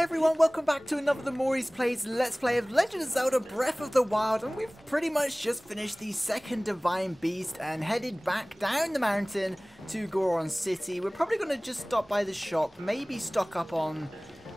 Everyone, welcome back to another The Mori's Plays Let's Play of Legend of Zelda Breath of the Wild and we've pretty much just finished the second Divine Beast and headed back down the mountain to Goron City. We're probably going to just stop by the shop, maybe stock up on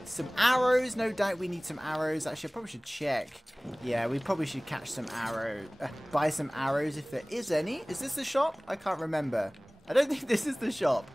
some arrows. No doubt we need some arrows. Actually, I probably should check. Yeah, we probably should catch some arrows, uh, buy some arrows if there is any. Is this the shop? I can't remember. I don't think this is the shop.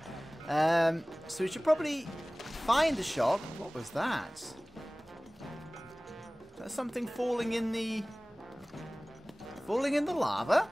Um, so we should probably find the shop. What was that? That's something falling in the... Falling in the lava?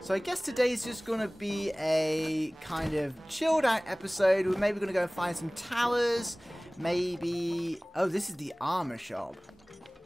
So I guess today's just going to be a kind of chilled out episode. We're maybe going to go and find some towers. Maybe... Oh, this is the armor shop.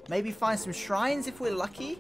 Maybe find some shrines if we're lucky.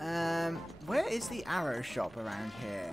Um, where is the arrow shop around here?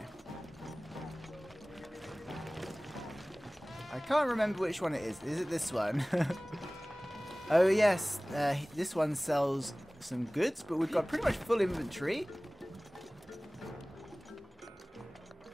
I can't remember which one it is. Is it this one? oh yes, uh, this one sells some goods, but we've got pretty much full inventory.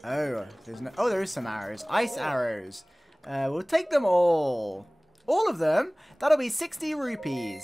Oh, there's no. Oh, there is some arrows. Ice arrows. Uh, we'll take them all. All of them. That'll be 60 rupees.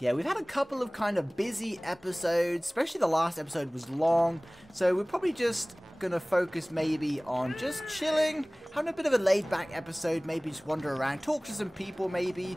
Yeah, we've had a couple of kind of busy episodes, especially the last episode was long, so we're probably just gonna focus maybe on just chilling, having a bit of a laid-back episode, maybe just wander around, talk to some people maybe.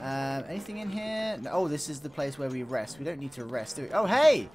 Um, anything in here? No, oh, this is the place where we rest. We don't need to rest, do we? Oh, hey!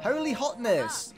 Holy hotness!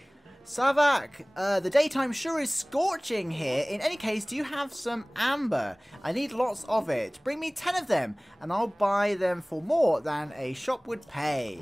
Sav'aaq, uh, the daytime sure is scorching here. In any case, do you have some amber? I need lots of it. Bring me 10 of them, and I'll buy them for more than a shop would pay.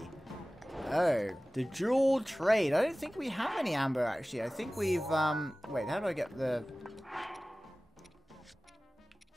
Oh, the jewel trade. I don't think we have any amber, actually. I think we've, um... Wait, how do I get the...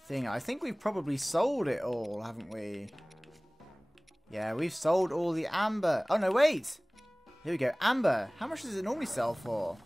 Thing? I think we've probably sold it all, haven't we? Yeah, we've sold all the amber. Oh, no, wait! Here we go. Amber. How much does it normally sell for?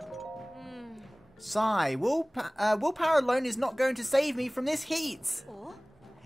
Mm. Sigh. Will, uh, willpower alone is not going to save me from this heat. Oh.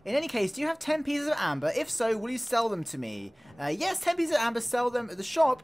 In any case, do you have 10 pieces of amber? If so, will you sell them to me? Uh, yes, 10 pieces of amber. Sell them at the shop.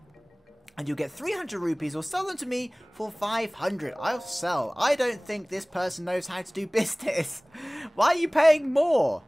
And you'll get 300 rupees or sell them to me for 500. I'll sell. I don't think this person knows how to do business. Why are you paying more?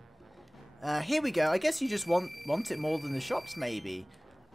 Uh, here we go. I guess you just want, want it more than the shops, maybe.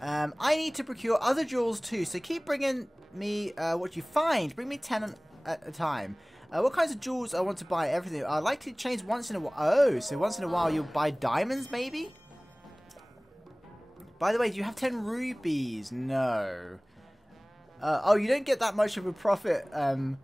Um, I need to procure other jewels too, so keep bringing me uh, what you find. Bring me 10 at a time. Uh, what kinds of jewels I want to buy? Everything. I like to change once in a while. Oh, so once in a while you'll buy diamonds, maybe? By the way, do you have 10 rubies? No. Uh, oh, you don't get that much of a profit um,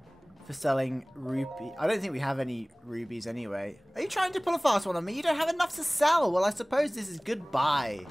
for selling rupee. I don't think we have any rubies anyway. Are you trying to pull a fast one on me? You don't have enough to sell. Well, I suppose this is goodbye.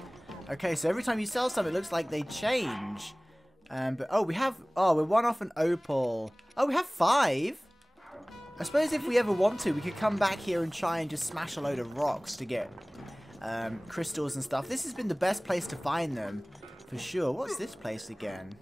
Okay, so every time you sell some, it looks like they change. Um, but, oh, we have, oh, we're one off an opal. Oh, we have five. I suppose if we ever want to, we could come back here and try and just smash a load of rocks to get um, crystals and stuff. This has been the best place to find them, for sure. What's this place again?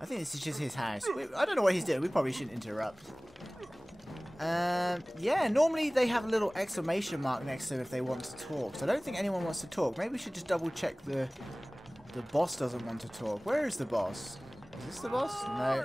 I think this is just his house. I don't know what he's doing. We probably shouldn't interrupt. Um, yeah, normally they have a little exclamation mark next to them if they want to talk. So I don't think anyone wants to talk. Maybe we should just double check the the boss doesn't want to talk. Where is the boss? Is this the boss? No.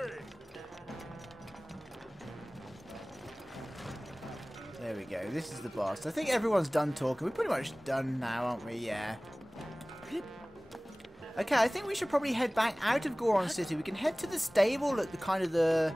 There we go. This is the boss. I think everyone's done talking. We're pretty much done now, aren't we? Yeah. Okay, I think we should probably head back out of Goron City. We can head to the stable at the kind of the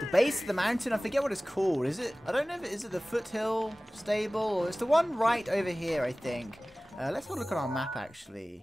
the base of the mountain. I forget what it's called. Is it? I don't know if it is it the foothill stable or it's the one right over here. I think. Uh, let's have a look at our map actually.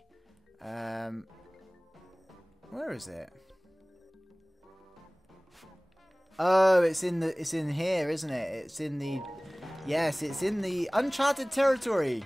Um, where is it? Oh, it's in the it's in here, isn't it? It's in the Yes, it's in the uncharted territory.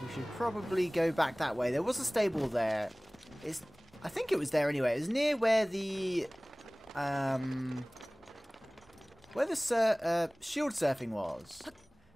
We should probably go back that way. There was a stable there. It's I think it was there anyway. It was near where the um, where the sur uh, shield surfing was.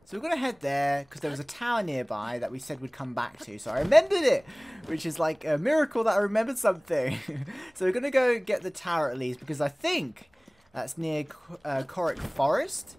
So we're going to head there because there was a tower nearby that we said we'd come back to. So I remembered it, which is like a miracle that I remembered something. so we're going to go get the tower at least because I think that's near uh, Korok Forest,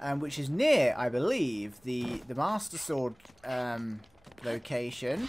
um, which is near, I believe, the, the Master Sword um, location.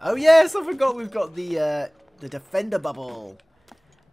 Oh yes, I forgot we've got the uh, the defender bubble.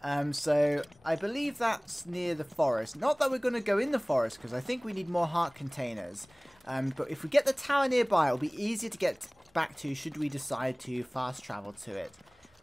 Um, so I believe that's near the forest. Not that we're going to go in the forest because I think we need more heart containers. Um, but if we get the tower nearby, it'll be easier to get back to should we decide to fast travel to it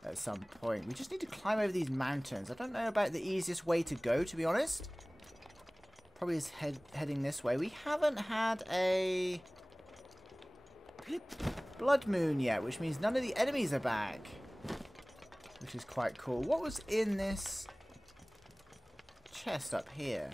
at some point. We just need to climb over these mountains. I don't know about the easiest way to go, to be honest. Probably is head heading this way. We haven't had a blood moon yet, which means none of the enemies are back which is quite cool. What was in this chest up here?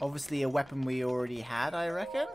Obviously a weapon we already had, I reckon.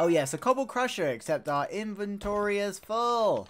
Oh yes, a Cobble Crusher, except our inventory is full.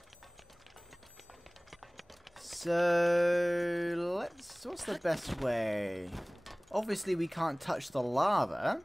So, let's... What's the best way? Obviously we can't touch the lava.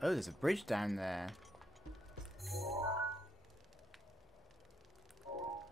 Oh, there's a bridge down there.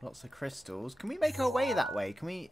Lots of crystals. Can we make our way that way? Can we...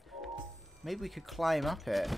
Maybe we could climb up it.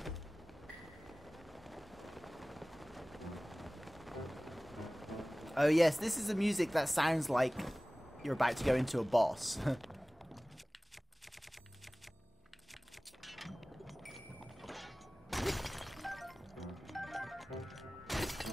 Oh yes, this is the music that sounds like you're about to go into a boss.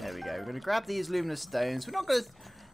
there we go. We're going to grab these luminous stones. We're not going to...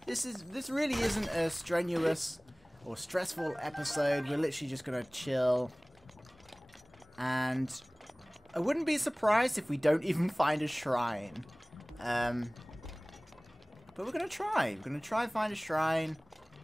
This is this really isn't a strenuous or stressful episode. We're literally just going to chill. And I wouldn't be surprised if we don't even find a shrine. Um, but we're going to try. We're going to try and find a shrine.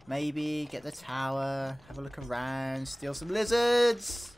Maybe get the tower, have a look around, steal some lizards.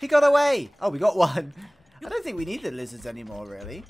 He got away. Oh, we got one. I don't think we need the lizards anymore, really.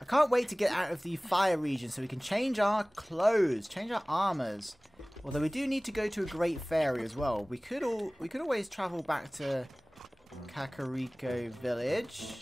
I can't wait to get out of the fire region so we can change our clothes, change our armors. Although we do need to go to a great fairy as well. We could all we could always travel back to Kakariko village.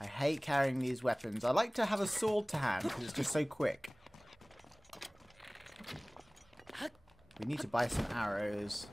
I hate carrying these weapons. I like to have a sword to hand because it's just so quick. We need to buy some arrows.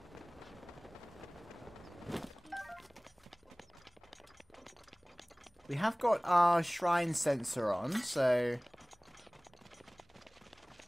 We have got our shrine sensor on, so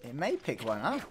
it may pick one up.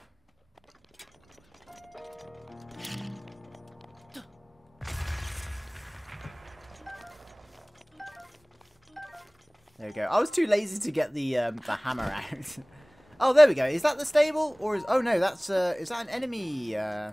There we go. I was too lazy to get the um, the hammer out. oh, there we go. Is that the stable or is? Oh no, that's uh, is that an enemy? Uh...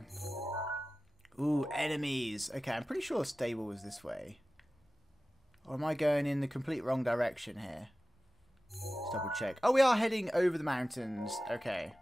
Ooh, enemies. Okay, I'm pretty sure stable was this way. Or am I going in the complete wrong direction here? Let's double check. Oh, we are heading over the mountains. Okay.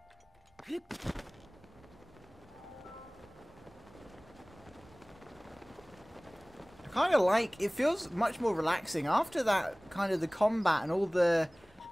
Kind of like, it feels much more relaxing after that kind of the combat and all the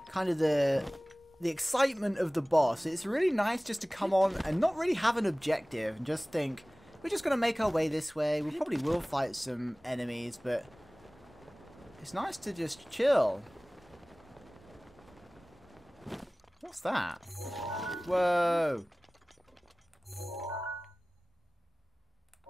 kind of the the excitement of the boss. It's really nice just to come on and not really have an objective and just think, we're just going to make our way this way. We probably will fight some enemies, but it's nice to just chill. What's that? Whoa.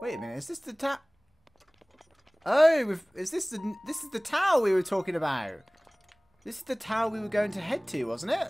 Wait a minute, is this the tap? Oh, is this the this is the tower we were talking about? This is the tower we were going to head to, wasn't it?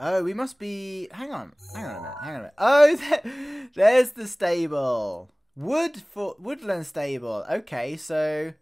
Oh, we must be... Hang on. Hang on a minute. Hang on a minute. Oh, there, there's the stable. Wood for woodland stable. Okay, so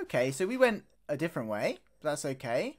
Okay, so we went a different way. That's okay.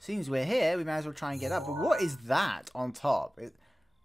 Seems we're here, we might as well try and get up. But what is that on top? It,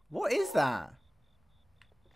what is that?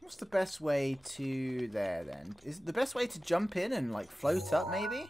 What's the best way to there then? Is the best way to jump in and like float up maybe?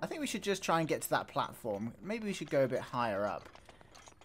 I think we should just try and get to that platform. Maybe we should go a bit higher up.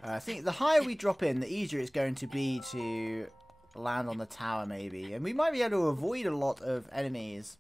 Uh, I think the higher we drop in, the easier it's going to be to land on the tower, maybe. And we might be able to avoid a lot of enemies.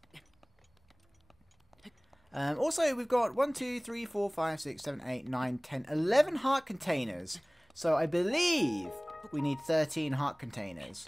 Um, also, we've got 1, 2, 3, 4, 5, 6, 7, 8, 9, 10, 11 heart containers. So I believe we need 13 heart containers.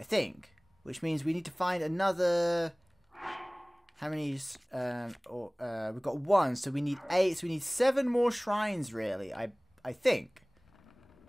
I think. Which means we need to find another... How many? Um, or, uh, we've got one, so we need eight. So we need seven more shrines, really. I I think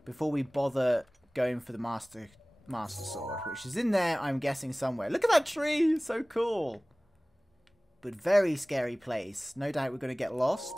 before we bother going for the master Master Sword, which is in there, I'm guessing, somewhere. Look at that tree! So cool! But very scary place. No doubt we're going to get lost.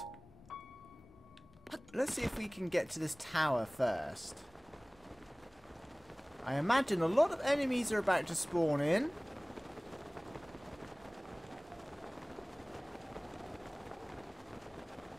Let's see if we can get to this tower first. I imagine a lot of enemies are about to spawn in.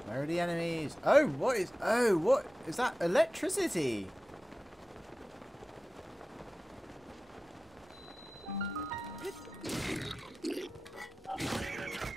Where are the enemies? Oh, what is... Oh, what... Is that electricity?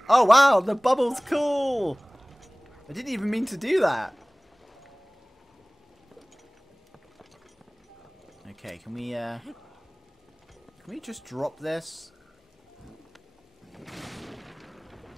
Oh, wow. The bubble's cool. I didn't even mean to do that. Okay, can we, uh... Can we just drop this?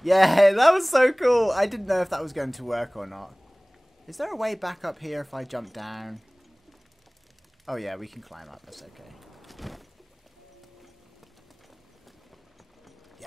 Yeah, that was so cool. I didn't know if that was going to work or not. Is there a way back up here if I jump down? Oh yeah, we can climb up. That's okay.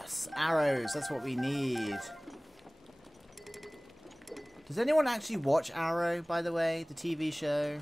Yes, arrows. That's what we need. Does anyone actually watch Arrow, by the way? The TV show?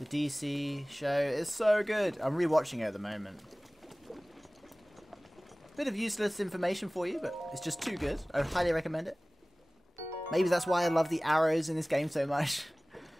The DC show? It's so good. I'm rewatching it at the moment. Bit of useless information for you, but it's just too good. I highly recommend it. Maybe that's why I love the arrows in this game so much.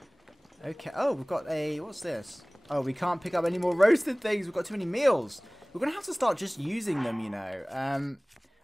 okay. Oh, we've got a... What's this? Oh, we can't pick up any more roasted things. We've got too many meals. We're going to have to start just using them, you know. Um,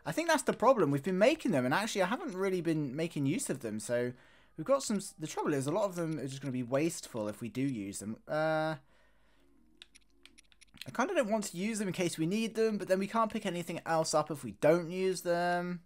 I think that's the problem. We've been making them, and actually I haven't really been making use of them. So we've got some... The trouble is, a lot of them are just going to be wasteful if we do use them. Uh... I kind of don't want to use them in case we need them, but then we can't pick anything else up if we don't use them.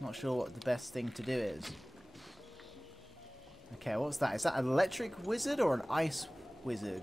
Not sure what the best thing to do is. Okay, what's that? Is that an electric wizard or an ice wizard?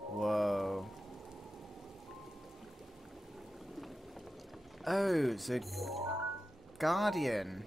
Whoa. Oh, it's a guardian.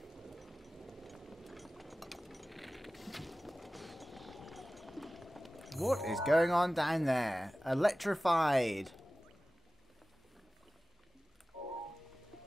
What is going on down there? Electrified.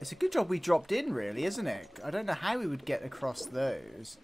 It's a good job we dropped in, really, isn't it? I don't know how we would get across those.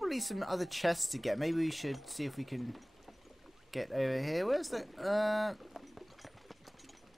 Probably some other chests to get. Maybe we should see if we can get over here. Where's the... Uh,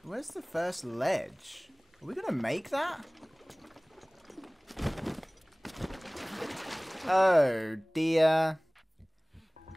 where's the first ledge? Are we going to make that? Oh dear.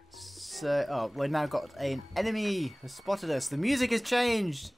So, oh, we've now got an enemy has spotted us. The music has changed.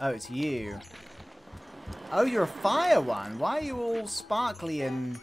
Oh, it's you. Oh, you're a fire one. Why are you all sparkly and...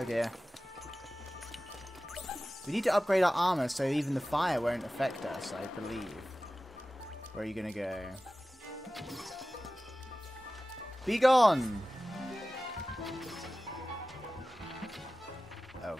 Oh dear. We need to upgrade our armor so even the fire won't affect us, I believe. Where are you to go? Be gone! Oh.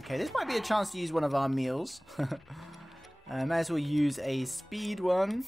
Okay, this might be a chance to use one of our meals. uh, might as well use a speed one.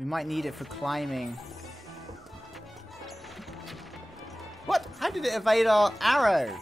We might need it for climbing. What? How did it evade our arrow?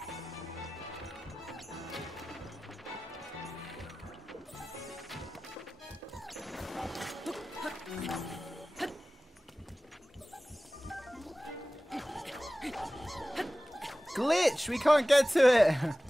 Glitch! We can't get to it!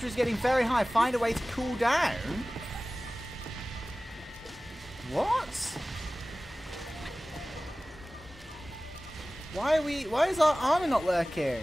temperature is getting very high. Find a way to cool down? What? Why are we... Why is our armor not working?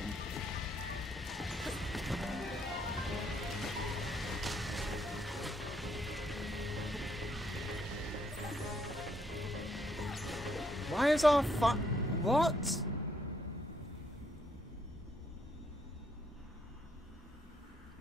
Why is our?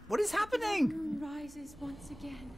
What is happening? The moon rises once again.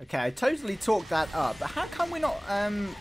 Okay, I totally talked that up, but how come we're not um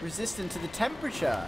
resistant to the temperature?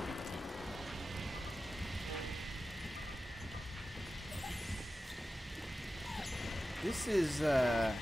This is, uh...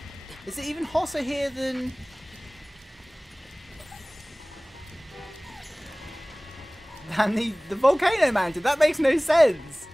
Is it even hotter here than... Than the, the volcano mountain? That makes no sense!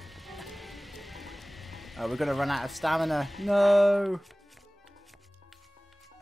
Oh, we're gonna run out of stamina. No!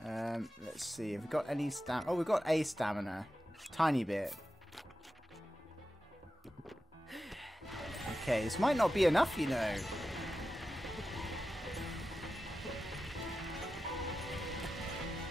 Um, let's see. Have we got any stamina? Oh, we've got a stamina. Tiny bit. Okay, this might not be enough, you know.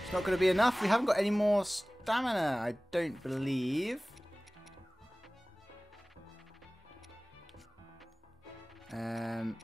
It's not going to be enough. We haven't got any more stamina, I don't believe. Um,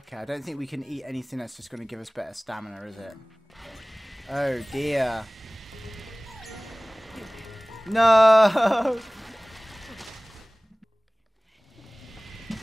okay, I don't think we can eat anything that's just going to give us better stamina, is it? Oh, dear. No!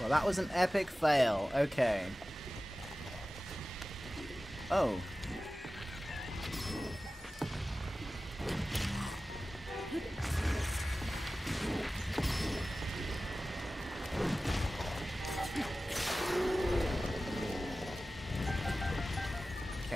Well, that was an epic fail. Okay. Oh.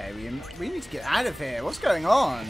Okay, we, we need to get out of here. What's going on?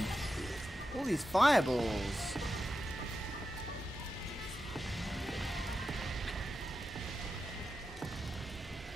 All these fireballs.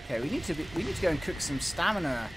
Okay, we need to be, we need to go and cook some stamina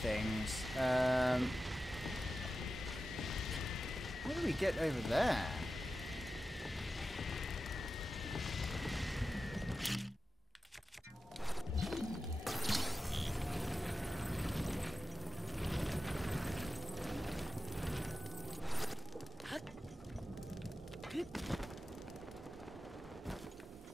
things. Um, how do we get over there?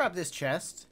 Grab this chest.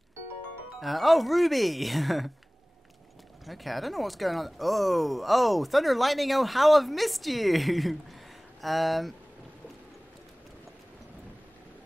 Uh, oh, Ruby! okay, I don't know what's going on. Oh, oh, Thunder and Lightning, oh, how I've missed you! um,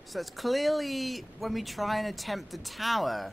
so it's clearly when we try and attempt the tower.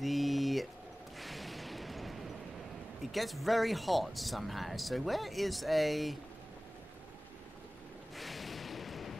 The... It gets very hot somehow. So where is a...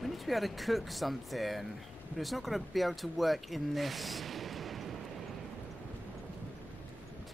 We need to be able to cook something. But it's not going to be able to work in this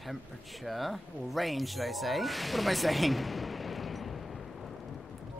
temperature. Or range, should I say. What am I saying?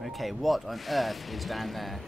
Okay, what on earth is down there?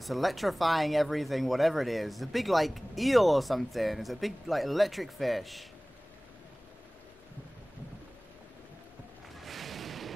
It's electrifying everything, whatever it is. It's a big, like, eel or something. It's a big, like, electric fish.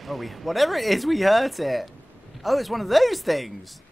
Oh, we... Whatever it is, we hurt it. Oh, it's one of those things.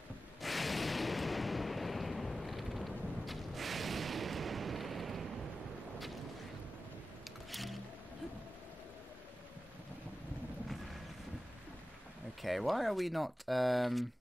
Okay, why are we not, um...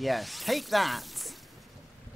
Yes, take that.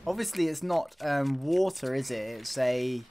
Obviously, it's not um, water, is it? It's a,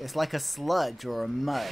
it's like a sludge or a mud.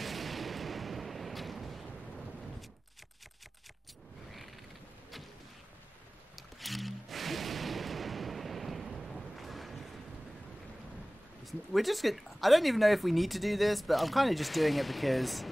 We're just gonna, I don't even know if we need to do this, but I'm kind of just doing it because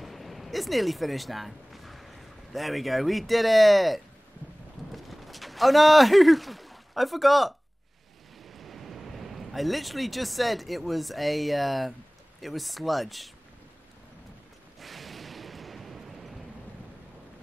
it's nearly finished now. There we go, we did it! Oh no! I forgot! I literally just said it was a, uh, it was sludge.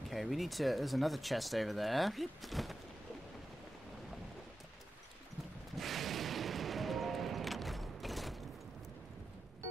Okay, we need to, there's another chest over there.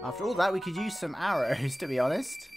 After all that, we could use some arrows, to be honest.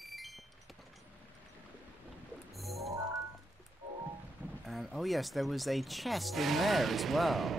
Um, oh yes, there was a chest in there as well.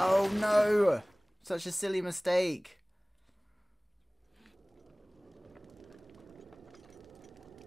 Oh no! Such a silly mistake.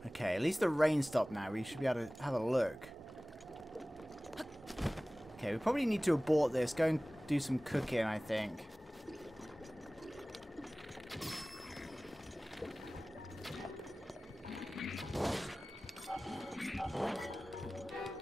Okay, at least the rain stopped now. We should be able to have a look. Okay, we probably need to abort this. Go and do some cooking, I think.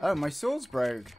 Oh, my sword's broke.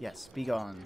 Yes, be gone.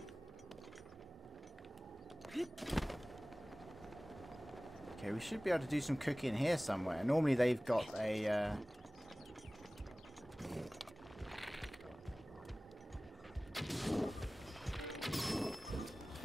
Okay, we should be able to do some cooking here somewhere. Normally they've got a... Uh...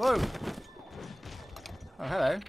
Whoa! Oh, hello.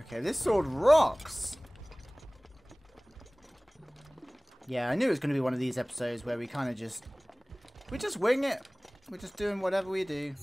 Okay, this sword rocks! Yeah, I knew it was going to be one of these episodes where we kind of just... We just wing it. We're just doing whatever we do.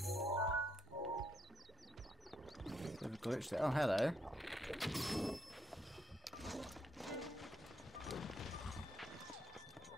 A glitch there. Oh, hello.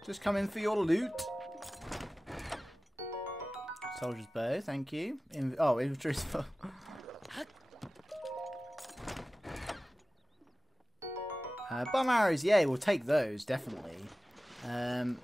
Just come in for your loot. Soldier's bow, thank you. In oh, inventory's full. uh, bomb arrows, yeah, we'll take those, definitely. Um,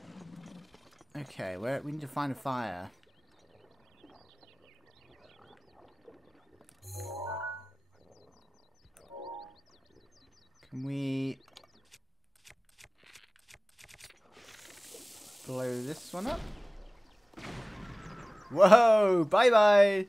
okay, where we need to find a fire. Blow this one up? Whoa! Bye bye!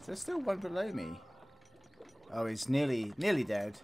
Is there still one below me? Oh, he's nearly, nearly dead.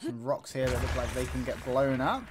Some rocks here that look like they can get blown up.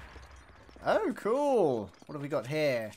Oh, cool. What have we got here?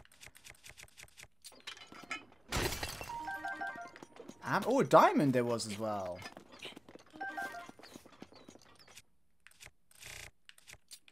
Um, oh, a diamond there was as well.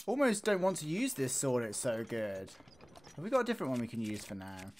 Almost don't want to use this sword, it's so good. Have we got a different one we can use for now?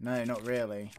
No, not really.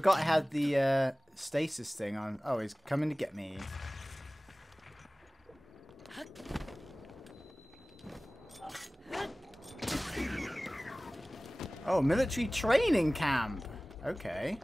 Forgot I had the uh, stasis thing on. Oh, he's coming to get me. Oh, military training camp. Okay.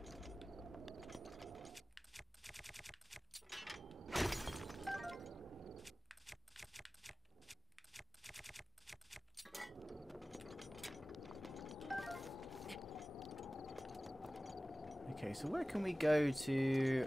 Okay, so where can we go to...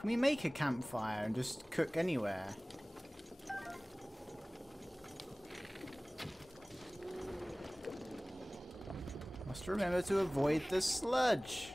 Can we make a campfire and just cook anywhere? Must remember to avoid the sludge.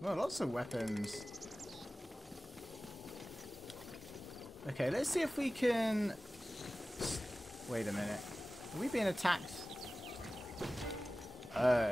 Well, lots of weapons. Okay, let's see if we can... Wait a minute. Are we being attacked? Uh...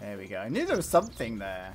There we go. I knew there was something there.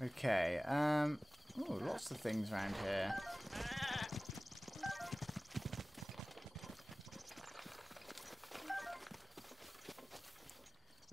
Okay, um... Oh, lots of things around here.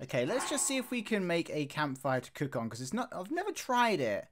Okay, let's just see if we can make a campfire to cook on, because it's not. I've never tried it,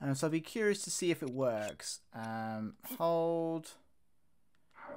um, so I'll be curious to see if it works. Um, hold.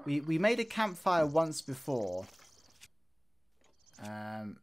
We we made a campfire once before. Um,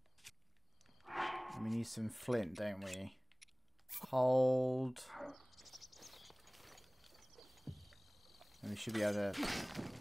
we need some flint, don't we? Hold. And we should be able to...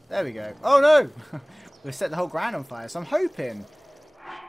There we go. Oh no! We've set the whole ground on fire. So I'm hoping...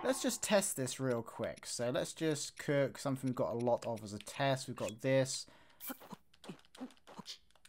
Let's just test this real quick. So let's just cook something we've got a lot of as a test. We've got this.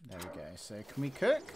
There we go. So can we cook?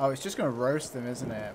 Oh, it's just going to roast them, isn't it?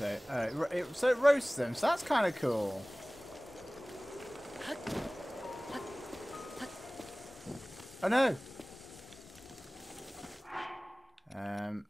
So, uh, it, so it roasts them. So that's kind of cool. Oh no! Um.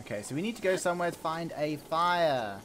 Okay, so we need to go somewhere to find a fire.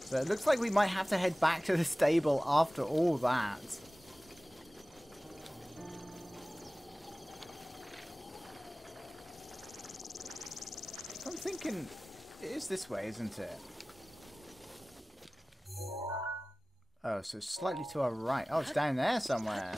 So it looks like we might have to head back to the stable after all that. I'm it is this way, isn't it? Oh, so slightly to our right. Oh, it's down there somewhere.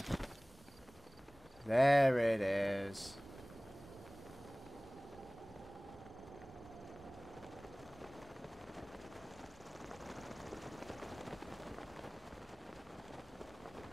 There it is.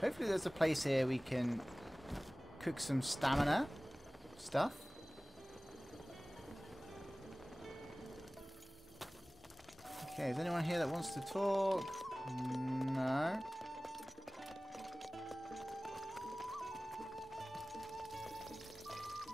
Hopefully there's a place here we can cook some stamina stuff. Okay, is anyone here that wants to talk? No.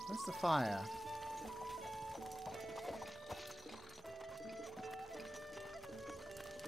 Where's the fire?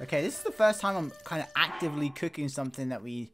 Okay, this is the first time I'm kind of actively cooking something that we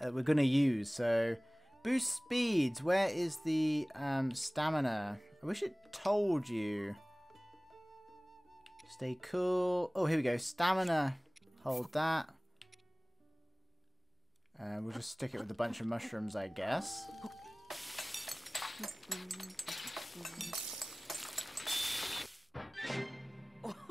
uh, we're gonna use. So, boost speeds. Where is the um, stamina? I wish it told you. Stay cool. Oh, here we go. Stamina. Hold that. Uh, we'll just stick it with a bunch of mushrooms, I guess.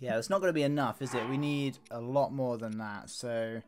Yeah, it's not going to be enough, is it? We need a lot more than that, so...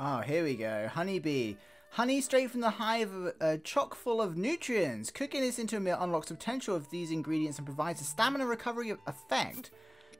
Oh, here we go. Honeybee. Honey straight from the hive, uh, chock full of nutrients. Cooking this into a meal unlocks the potential of these ingredients and provides a stamina recovery effect.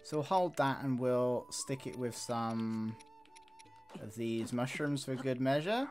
So hold that and we'll stick it with some of these mushrooms for good measure.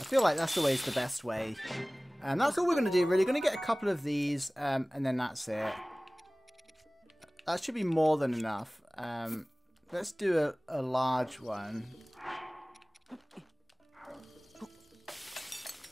I feel like that's always the best way. And that's all we're going to do, really. Going to get a couple of these, um, and then that's it. That should be more than enough. Um, let's do a, a large one.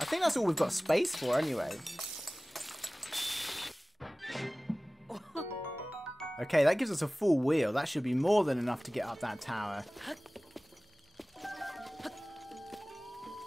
I think that's all we've got space for, anyway. Okay, that gives us a full wheel. That should be more than enough to get up that tower.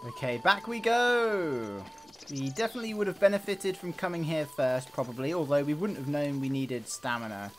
Okay, back we go. We definitely would have benefited from coming here first, probably, although we wouldn't have known we needed stamina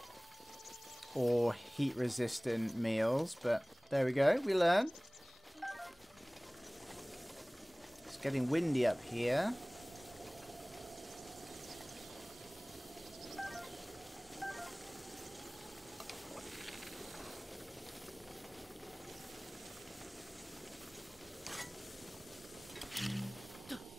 or heat-resistant meals, but there we go, we learn. It's getting windy up here.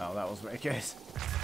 Oh, that was very good.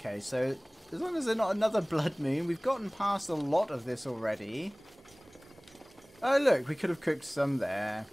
Okay, so as long as there's not another blood moon, we've gotten past a lot of this already. Oh look, we could have cooked some there.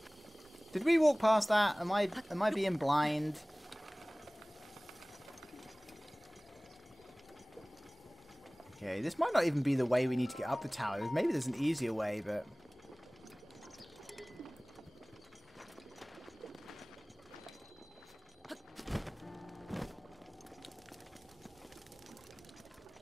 Did we walk past that? Am I am I being blind? Okay, this might not even be the way we need to get up the tower. Maybe there's an easier way, but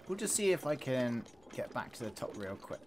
We'll just see if I can get back to the top real quick.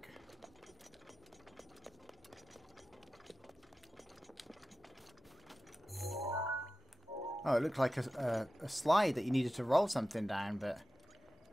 Oh, it looked like a, a, a, slide that you needed to roll something down, but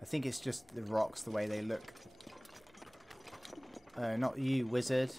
I think it's just the rocks the way they look. Uh, not you, wizard.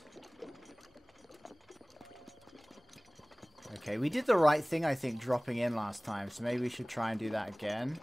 Okay, we did the right thing, I think, dropping in last time, so maybe we should try and do that again.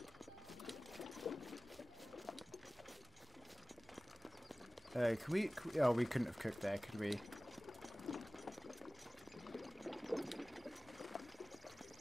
Uh, can we, can we? Oh, we couldn't have cooked there, could we?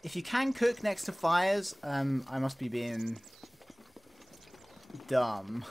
If you can cook next to fires, um, I must be being dumb.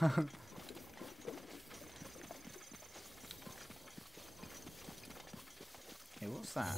hey, what's that?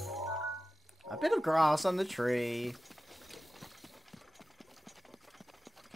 A bit of grass on the tree.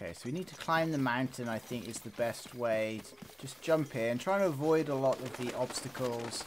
Okay, so we need to climb the mountain, I think is the best way. Just jump in, trying to avoid a lot of the obstacles.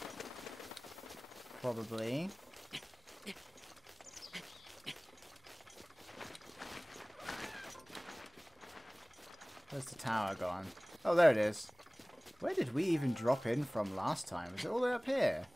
Probably. Where's the tower gone? Oh, there it is. Where did we even drop in from last time? Was it all the way up here?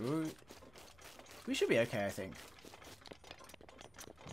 We, we should be okay, I think.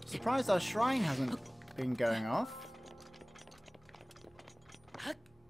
Surprised our shrine hasn't been going off.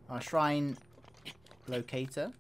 Our shrine locator.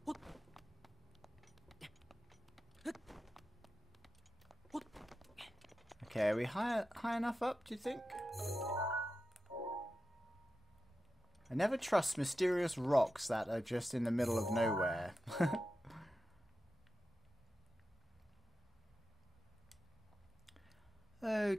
Okay, are we high, high enough up, do you think? I never trust mysterious rocks that are just in the middle of nowhere.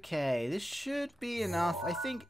okay, this should be enough. I think...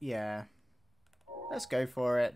Yeah. Let's go for it.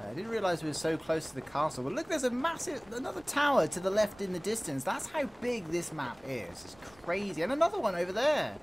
I didn't realise we were so close to the castle. Well, look, there's a massive, another tower to the left in the distance. That's how big this map is. It's crazy. And another one over there.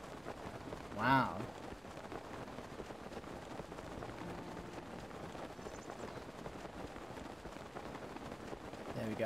Wow.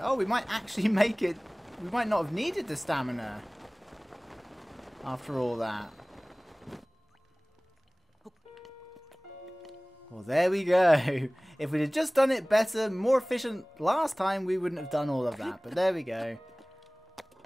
Oh, we might actually make it. We might not have needed the stamina. After all that. Well, there we go. If we'd have just done it better, more efficient last time, we wouldn't have done all of that. But there we go.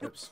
Oops.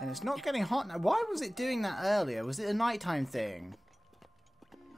And it's not getting hot now. Why was it doing that earlier? Was it a nighttime thing?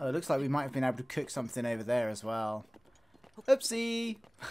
Oh, it looks like we might have been able to cook something over there as well. Oopsie!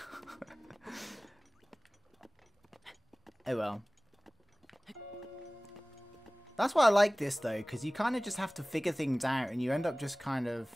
oh well. That's why I like this though, because you kind of just have to figure things out and you end up just kind of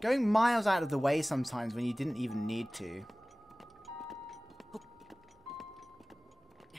going miles out of the way sometimes when you didn't even need to.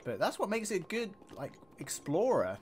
But that's what makes it a good, like, explorer.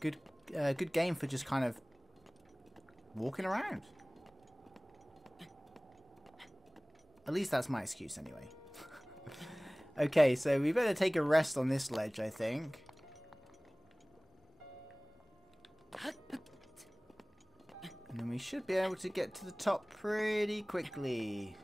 Good, uh, good game for just kind of walking around. At least that's my excuse anyway. okay, so we better take a rest on this ledge, I think. And then we should be able to get to the top pretty quickly.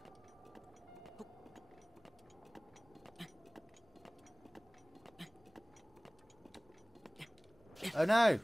Oh no!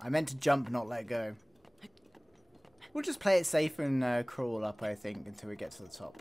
I meant to jump, not let go. We'll just play it safe and uh, crawl up, I think, until we get to the top.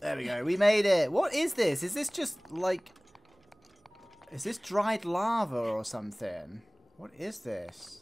There we go. We made it. What is this? Is this just like... Is this dried lava or something? What is this?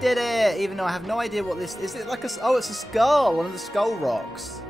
Did it! Even though I have no idea what this... Is it like a... Oh, it's a skull! One of the skull rocks.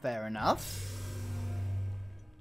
Fair enough.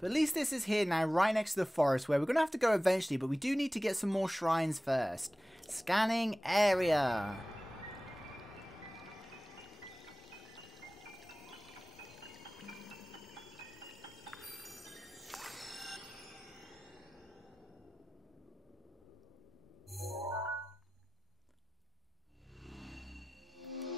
But at least this is here now, right next to the forest, where we're going to have to go eventually, but we do need to get some more shrines first. Scanning area.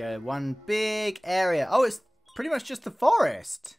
Go. One big area. Oh, it's pretty much just the forest.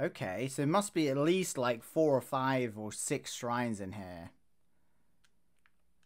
Okay, so it must be at least like four or five or six shrines in here.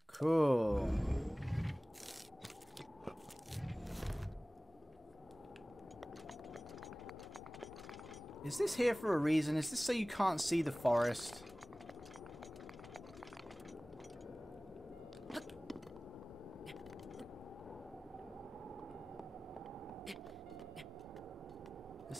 Cool. Is this here for a reason? Is this so you can't see the forest?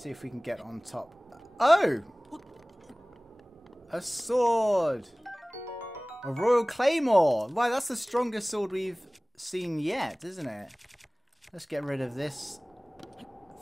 See if we can get on top. Oh! A sword! A Royal Claymore! Wow, that's the strongest sword we've seen yet, isn't it? Let's get rid of this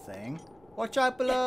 thing. Watch out below!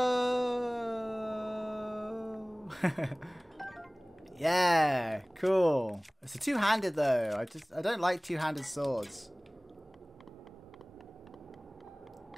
yeah, cool. It's a two-handed though. I just I don't like two-handed swords.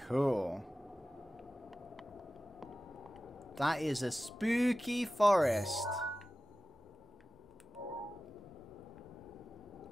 Cool. That is a spooky forest.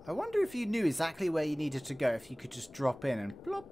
I wonder if you knew exactly where you needed to go, if you could just drop in and plop,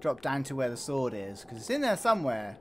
drop down to where the sword is, because it's in there somewhere.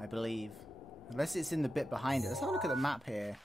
I believe. Unless it's in the bit behind it. Let's have a look at the map here.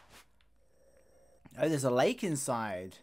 Oh, there's a lake inside.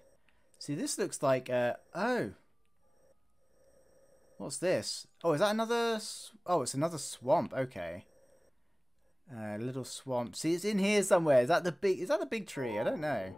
See, this looks like, uh, oh. What's this? Oh, is that another... Oh, it's another swamp. Okay. A uh, little swamp. See, it's in here somewhere. Is that the big... Is that the big tree? I don't know.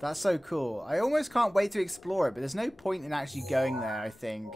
That's so cool. I almost can't wait to explore it, but there's no point in actually going there, I think.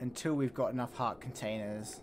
Until we've got enough heart containers.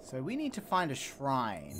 So we need to find a shrine.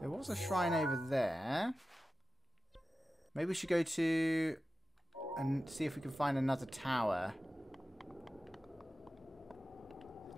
There was a shrine over there. Maybe we should go to... and see if we can find another tower.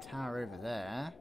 Tower over there.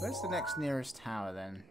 Where's the next nearest tower then?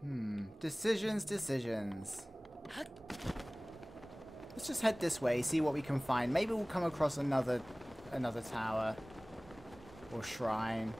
Hmm. Decisions, decisions. Let's just head this way, see what we can find. Maybe we'll come across another another tower or shrine.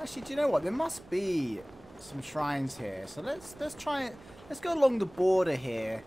Actually, do you know what? There must be some shrines here. So let's let's try it. Let's go along the border here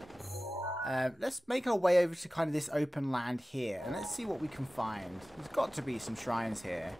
uh, let's make our way over to kind of this open land here. And let's see what we can find. There's got to be some shrines here.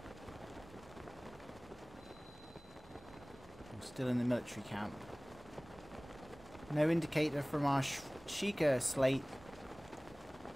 We're still in the military camp. No indicator from our sh Sheikah slate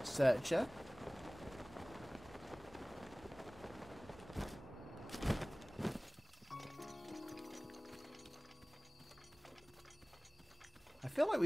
searcher.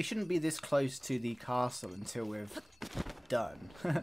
We shouldn't be this close to the castle until we've done.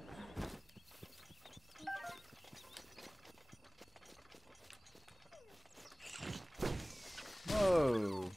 Whoa.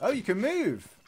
Oh, you can move!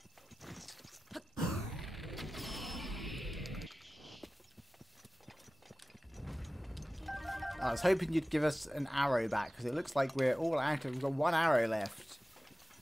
Was hoping you'd give us an arrow back, because it looks like we're all out of... We've got one arrow left.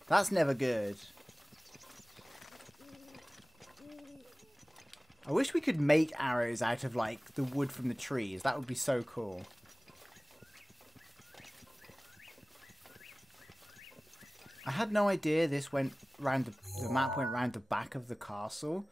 That's never good. I wish we could make arrows out of, like, the wood from the trees. That would be so cool. I had no idea this went round the, the map went round the back of the castle.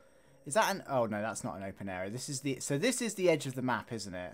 Is that an... Oh, no, that's not an open area. This is the... So this is the edge of the map, isn't it?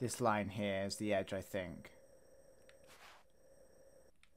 This line here is the edge, I think.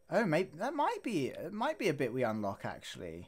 Oh, maybe that might be it might be a bit we unlock actually.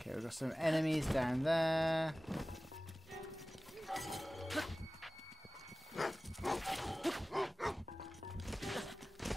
Okay, we've got some enemies down there.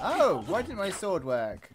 Oh, why didn't my sword work?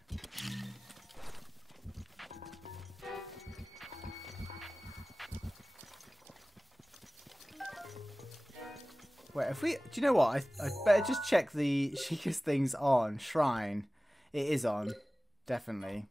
Wait, if we... Do you know what? I, I better just check the Sheikah's things on. Shrine. It is on. Definitely.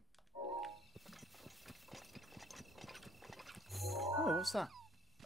Oh, what's that?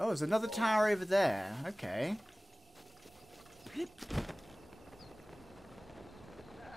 Oh, there's another tower over there. Okay.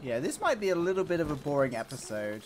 Yeah, this might be a little bit of a boring episode.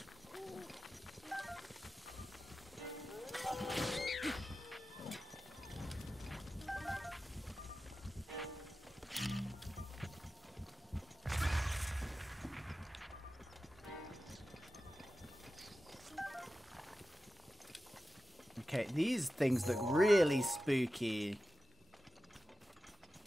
Okay, these things look really spooky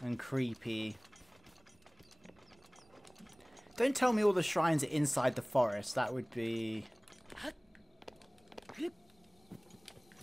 and creepy. Don't tell me all the shrines are inside the forest. That would be...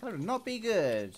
That would not be good.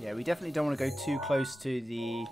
Yeah, we definitely don't want to go too close to the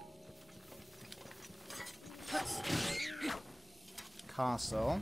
castle.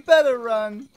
You better run.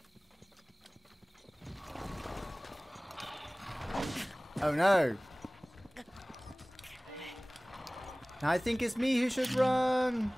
Oh no. I think it's me who should run.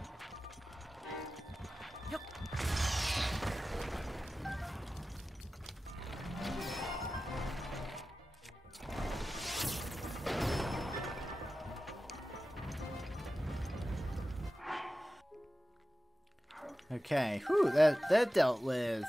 Okay, whew, they're, they're dealt with.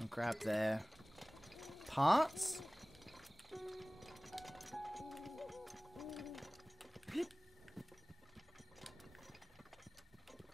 I'll grab their parts.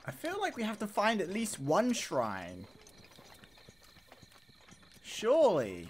I feel like we have to find at least one shrine. Surely.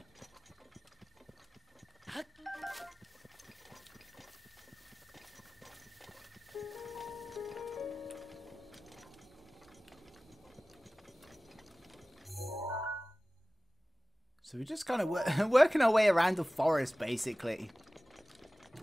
We're just kind of wor working our way around the forest, basically.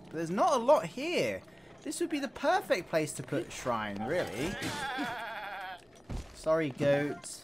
But there's not a lot here. This would be the perfect place to put shrine, really. Sorry, goat.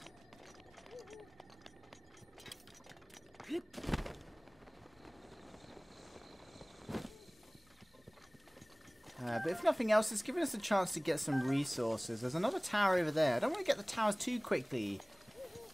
Uh, but if nothing else, it's given us a chance to get some resources. There's another tower over there. I don't want to get the towers too quickly.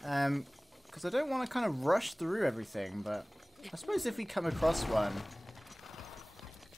Um, because I don't want to kind of rush through everything, but I suppose if we come across one,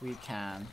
we can.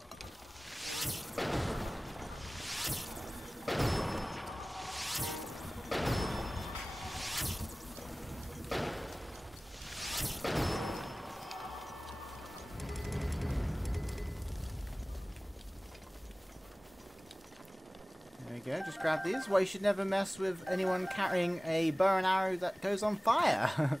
Just grab these. Why you should never mess with anyone carrying a bow and arrow that goes on fire.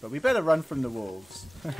but we better run from the wolves.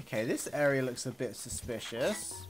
okay, this area looks a bit suspicious.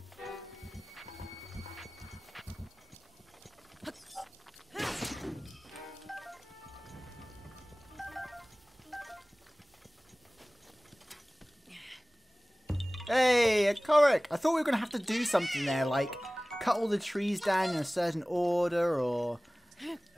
Korok! I thought we were going to have to do something there, like cut all the trees down in a certain order or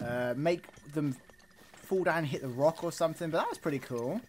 uh, make them fall down and hit the rock or something, but that was pretty cool.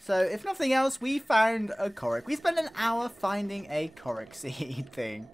So, if nothing else, we found a Korok. We spent an hour finding a Korok seed thing.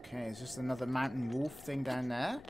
Okay, it's just another mountain wolf thing down there.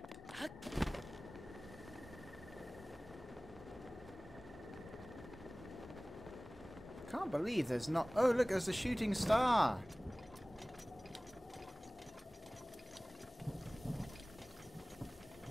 Can't believe there's not... Oh, look, there's a shooting star.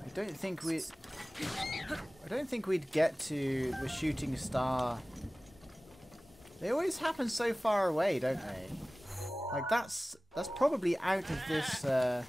I don't think we... I don't think we'd get to the shooting star. They always happen so far away, don't they? Like, that's... That's probably out of this, uh...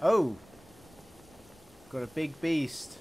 Oh! Got a big beast.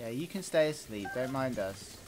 Yeah, you can stay asleep. Don't mind us.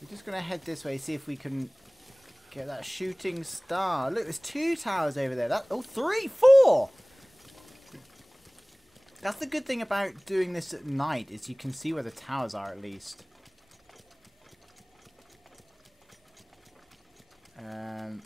We're just going to head this way, see if we can get that shooting star. Look, there's two towers over there. That Oh, three, four! That's the good thing about doing this at night, is you can see where the towers are at least. Um,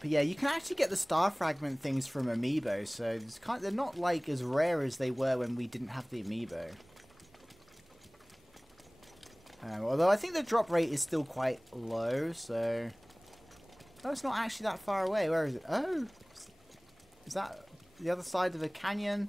but yeah, you can actually get the star fragment things from amiibo, so kind they're not like as rare as they were when we didn't have the amiibo. Um, although I think the drop rate is still quite low, so... Oh, it's not actually that far away. Where is it? Oh! Is that the other side of the canyon?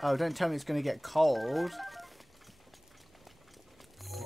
Oh, don't tell me it's going to get cold.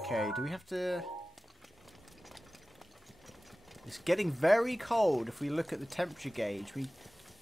Okay, do we have to... It's getting very cold if we look at the temperature gauge. We,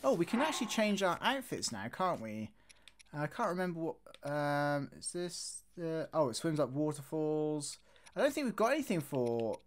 Oh, we can actually change our outfits now, can't we? I can't remember what... Um, is this... The, oh, it swims up waterfalls. I don't think we've got anything for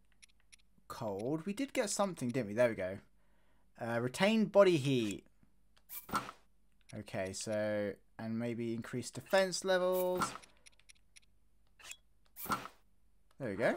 cold. We did get something, didn't we? There we go. Uh, retained body heat. Okay, so... And maybe increase defense levels. There we go.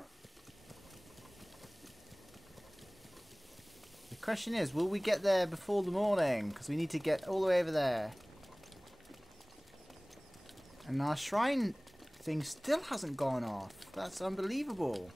Question is, will we get there before the morning? Because we need to get all the way over there. And our shrine thing still hasn't gone off. That's unbelievable.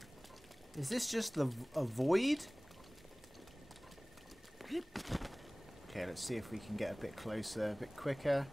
Is this just the, a void? Okay, let's see if we can get a bit closer, a bit quicker.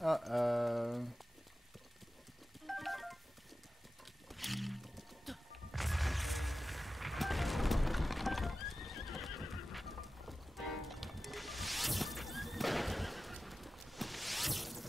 Uh-oh.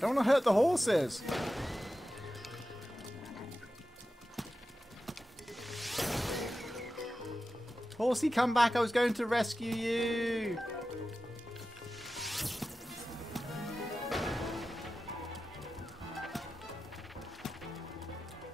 I don't want to hurt the horses. Horsey, come back. I was going to rescue you.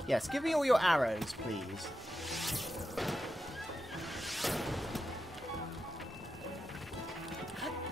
Yes, give me all your arrows, please.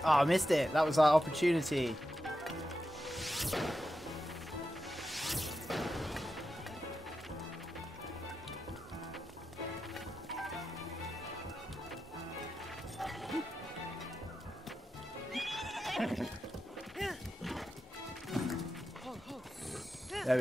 Oh, I missed it. That was our opportunity.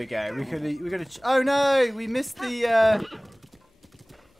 Go. We could. We got to. Oh no! We missed the. Uh...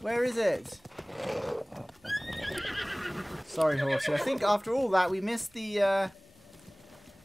Where is it? Sorry, horsey. I think after all that, we missed the. Uh...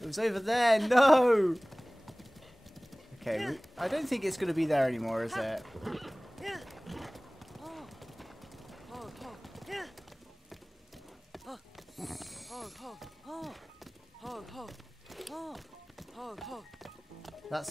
It was over there. No. Okay. I don't think it's going to be there anymore, is it?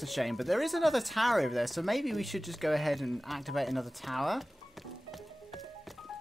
A shame, but there is another tower over there, so maybe we should just go ahead and activate another tower.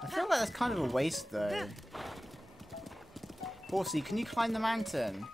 I feel like that's kind of a waste, though. Horsey, can you climb the mountain?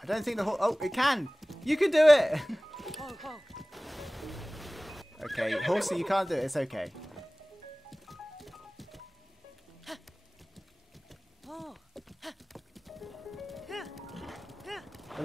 I don't think the horse... Oh, it can! You can do it! okay, Horsey, you can't do it. It's okay.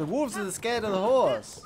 The wolves are scared of the horse.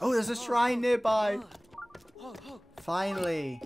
Oh, there's a shrine nearby. Finally.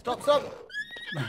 Stop, stop.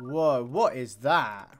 Whoa, what is that?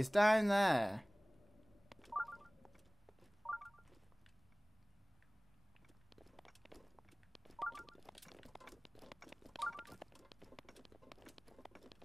Is down there?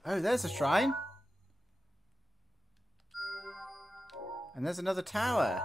Oh, there's a shrine. And there's another tower.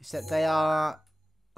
Except they are...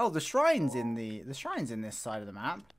Oh, the shrine's in the... The shrine's in this side of the map.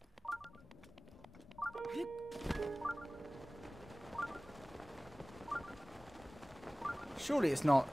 Surely it's not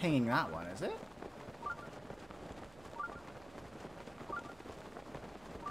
pinging that one, is it?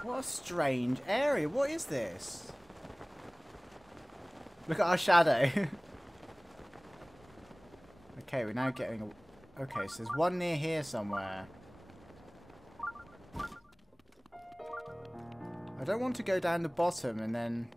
What a strange area. What is this? Look at our shadow. okay, we're now getting... A... Okay, so there's one near here somewhere. I don't want to go down the bottom and then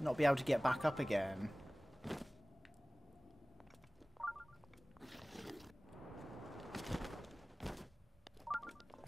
Not be able to get back up again.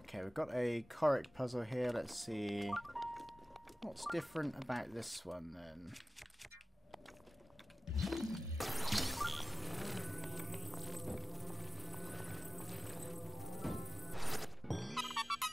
Okay, we've got a Korok puzzle here. Let's see. What's different about this one then?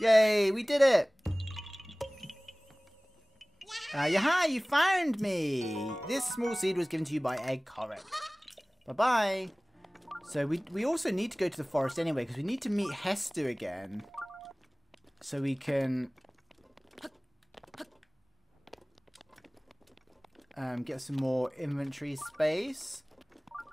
Yay, we did it! Uh, you found me! This small seed was given to you by Egg Korok. Bye-bye. So we, we also need to go to the forest anyway, because we need to meet Hestu again. So we can... Um, get some more inventory space.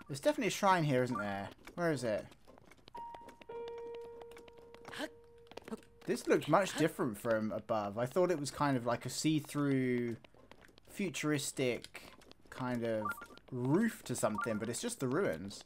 There's definitely a shrine here, isn't there? Where is it? This looks much different from above. I thought it was kind of like a see-through, futuristic kind of roof to something, but it's just the ruins.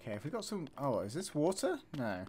Okay, have we got some... Oh, is this water? No.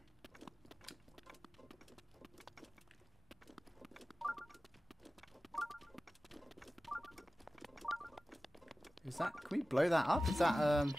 That... Can we blow that up? Is that, um...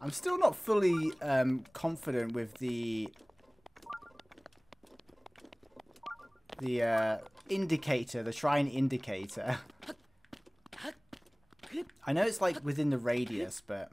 I'm still not fully um, confident with the the uh, indicator, the shrine indicator. I know it's like within the radius, but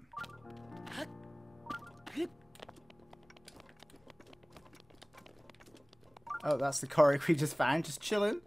oh, that's the Korok we just found, just chilling.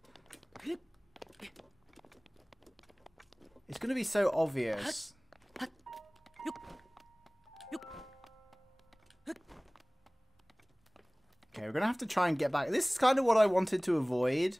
It's gonna be so obvious. Okay, we're gonna have to try and get back. This is kind of what I wanted to avoid.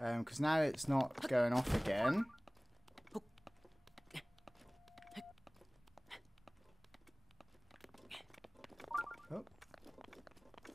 Um, because now it's not going off again.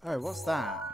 Oh what's that?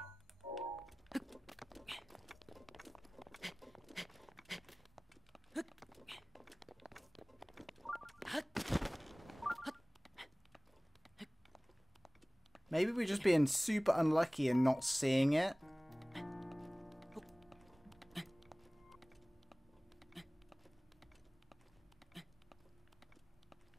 Maybe we're just being super unlucky and not seeing it.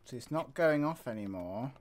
So it's not going off anymore.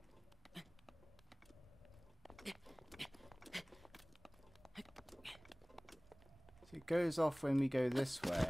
Goes off when we go this way.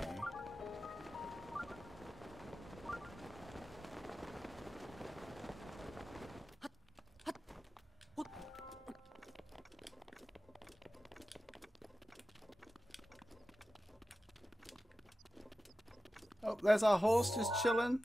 Oh, there's our horse just chilling,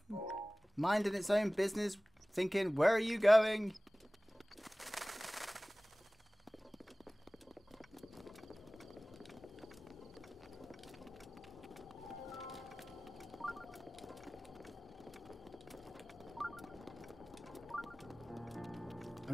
minding its own business, thinking, where are you going?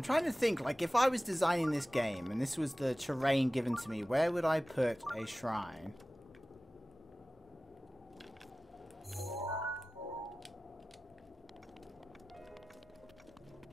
Trying to think, like, if I was designing this game and this was the terrain given to me, where would I put a shrine?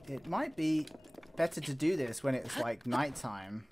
It might be better to do this when it's like nighttime.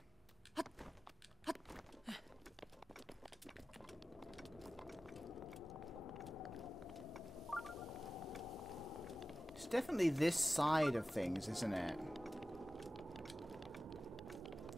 It's definitely this side of things, isn't it?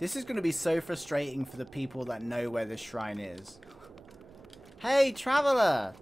This is going to be so frustrating for the people that know where this shrine is. Hey, traveler!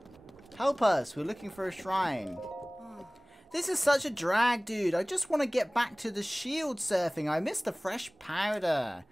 Help us, we're looking for a shrine. This is such a drag, dude. I just want to get back to the shield surfing. I miss the fresh powder.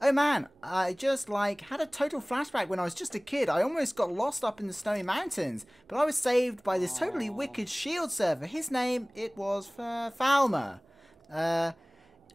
Oh man, I just like had a total flashback when I was just a kid. I almost got lost up in the snowy mountains, but I was saved by this totally wicked shield surfer. His name, it was uh, Falmer. Uh,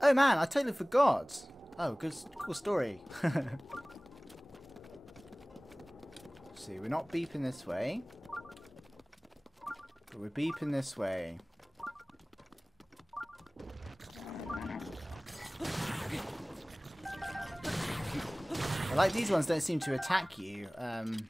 oh man, I totally forgot. Oh, good, cool story. see, we're not beeping this way. But we're beeping this way. I like these ones don't seem to attack you. Um,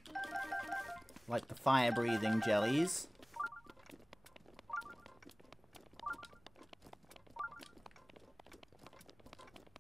like the fire-breathing jellies.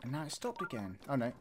And now it stopped again. Oh no.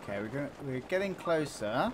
Okay, we're we're getting closer.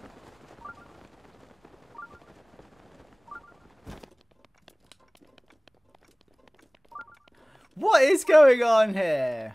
What is going on here?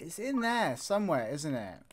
It's in there somewhere, isn't it?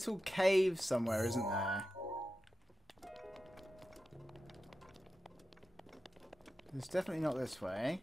Little cave somewhere, isn't there? It's definitely not this way.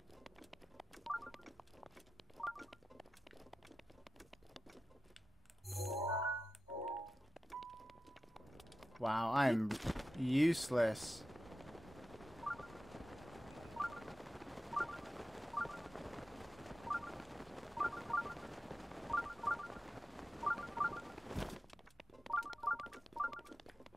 Wow, I'm useless.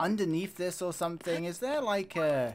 Underneath this or something? Is there like a...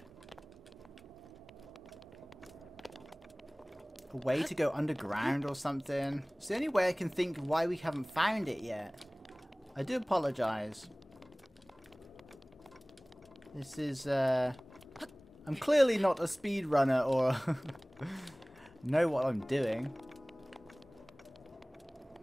A way to go underground or something? It's the only way I can think why we haven't found it yet. I do apologize. This is, uh... I'm clearly not a speedrunner or know what I'm doing.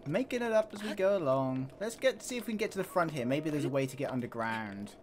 Making it up as we go along. Let's get see if we can get to the front here. Maybe there's a way to get underground.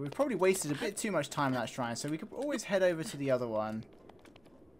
But we've probably wasted a bit too much time in that shrine, so we could always head over to the other one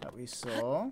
that we saw.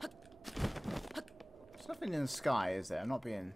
There's nothing in the sky, is there? I'm not being...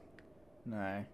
No.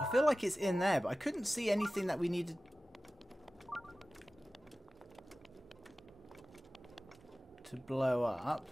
I feel like it's in there, but I couldn't see anything that we needed to blow up.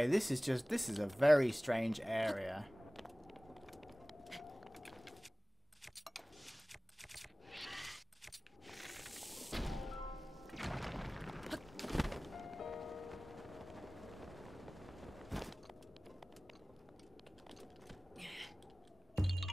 Okay, this is just, this is a very strange area.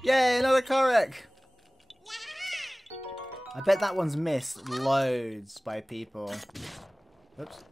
Yay, another Korok! I bet that one's missed loads by people. Oops.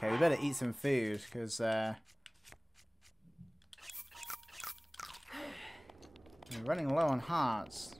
Okay, we better eat some food, because, uh... We're running low on hearts.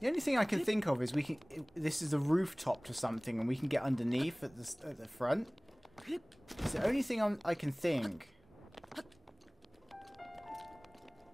The only thing I can think of is we can... This is a rooftop to something, and we can get underneath at the, at the front. It's the only thing I'm, I can think.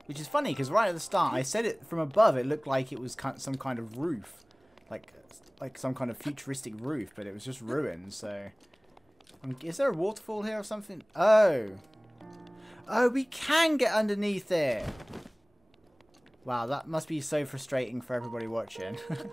Which is funny, because right at the start, I said it from above, it looked like it was some kind of roof. Like, like some kind of futuristic roof, but it was just ruins, so... Um, is there a waterfall here or something? Oh. Oh, we can get underneath it. Wow, that must be so frustrating for everybody watching.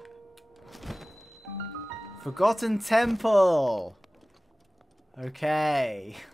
Forgotten Temple! Okay.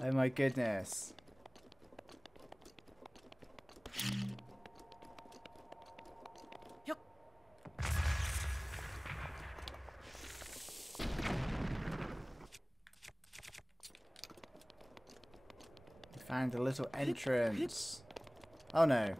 Oh my goodness. Found a little entrance. Oh no.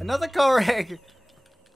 Another Korok!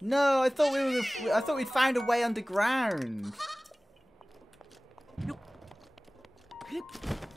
No, I thought we were. I thought we'd found a way underground.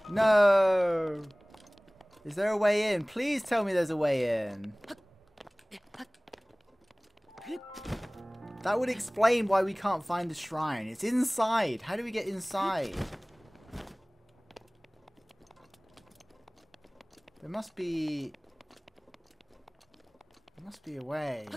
No. Is there a way in? Please tell me there's a way in. That would explain why we can't find the shrine. It's inside. How do we get inside? There must be... There must be a way.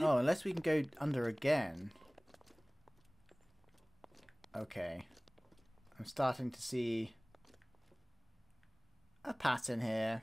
Oh, unless we can go under again. Okay. I'm starting to see a pattern here.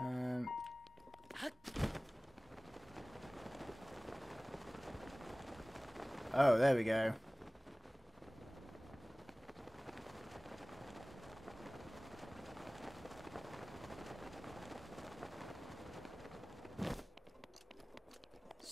Um, oh, there we go.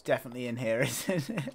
Definitely in here, isn't it?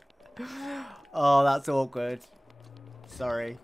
oh, that's awkward. Sorry.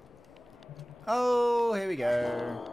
Oh, here we go.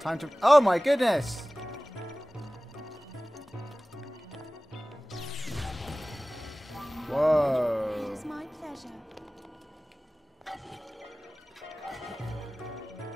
Time to... Oh my goodness! Whoa. It is my pleasure.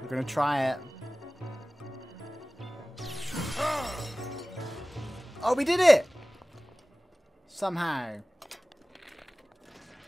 We're gonna try it. Oh, we did it! Somehow.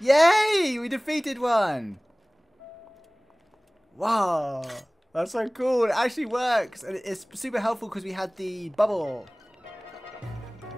Yay! We defeated one! Wow! That's so cool. It actually works. And it's super helpful because we had the bubble.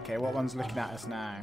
Okay, what one's looking at us now?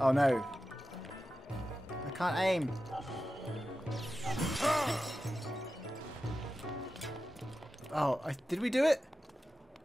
Oh no. I can't aim. Oh, I, did we do it?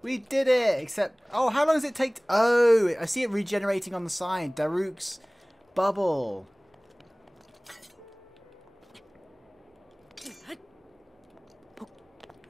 We did it! Except, oh, how long does it take? Oh, I see it regenerating on the side. Daruk's bubble.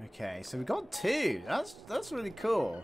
Okay, so we got two. That's that's really cool.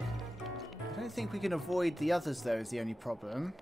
I don't think we can avoid the others though. Is the only problem.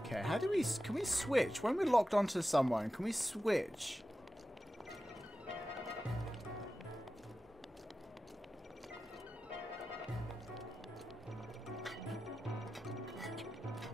Okay, how do we... Can we switch? When we're locked onto someone, can we switch?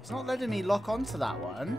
It's not letting me lock onto that one.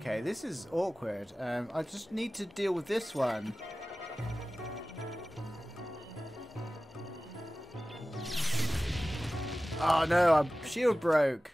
Okay, this is awkward. Um, I just need to deal with this one. Oh no, our shield broke.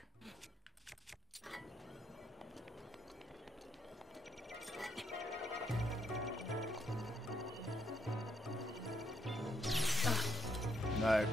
No.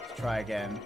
Let's try again.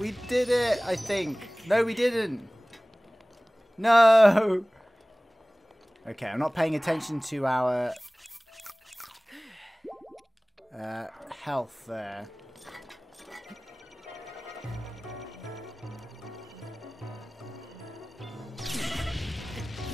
We did it, I think. No, we didn't. No! Okay, I'm not paying attention to our uh, health there.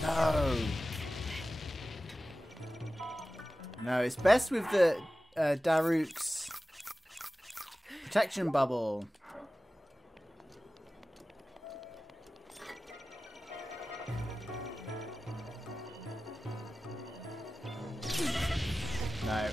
No! No, it's best with the uh, Daruk's protection bubble.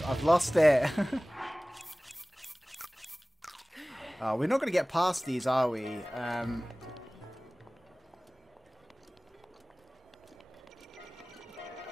I've lost it. oh, we're not going to get past these, are we? Um,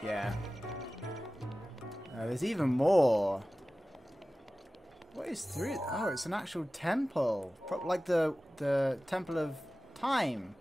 yeah. Uh, there's even more. What is through? Oh, it's an actual temple, Pro like the the Temple of Time.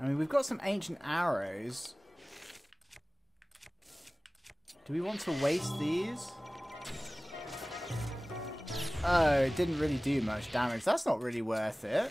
I mean, we've got some ancient arrows. Do we want to waste these? Oh, it didn't really do much damage. That's not really worth it.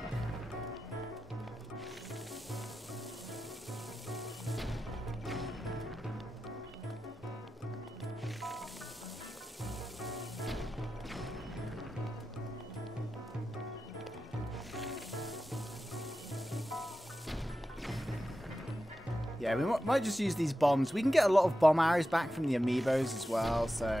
Might just use these bombs. We can get a lot of bomb arrows back from the amiibos as well, so...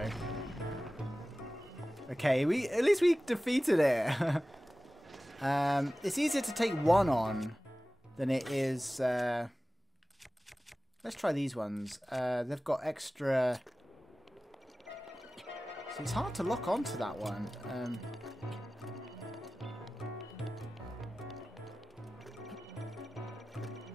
Okay, we at least we defeated it. um, it's easier to take one on than it is... Uh... Let's try these ones. Uh, they've got extra... So it's hard to lock onto that one. Um...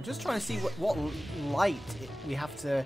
I'm just trying to see what, what light we have to...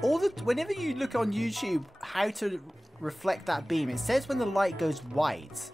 All the Whenever you look on YouTube how to reflect that beam, it says when the light goes white.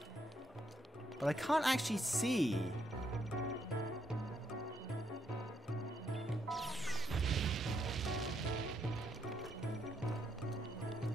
But I can't actually see.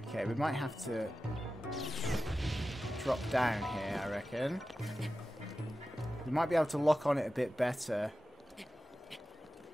Okay, we might have to drop down here, I reckon. We might be able to lock on it a bit better.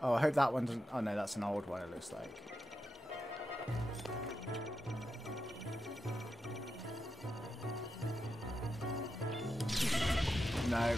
Oh, I hope that one doesn't... Oh, no, that's an old one, it looks like. No.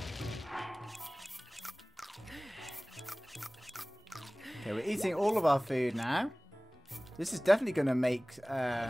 Okay, we're eating all of our food now. This is definitely going to make... Uh...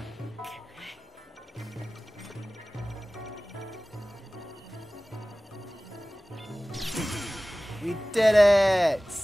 We did it!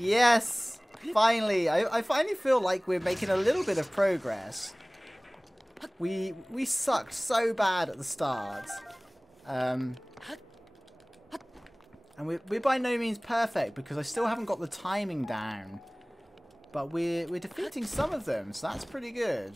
Yes! Finally! I, I finally feel like we're making a little bit of progress. We we sucked so bad at the start. Um, and we're, we're by no means perfect because I still haven't got the timing down. But we're, we're defeating some of them, so that's pretty good.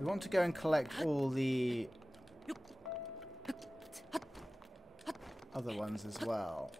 We want to go and collect all the other ones as well.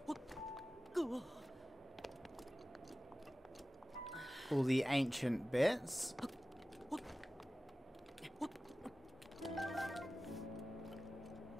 All the ancient bits.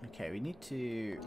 Okay, we need to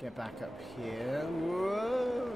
get back up here. Whoa!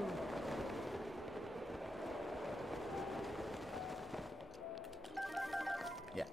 Yeah.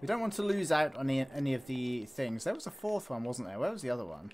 We don't want to lose out on any, any of the things. There was a fourth one, wasn't there? Where was the other one?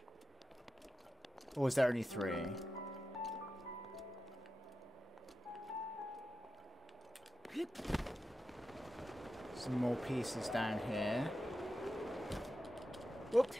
Or was there only three? Some more pieces down here. Whoop.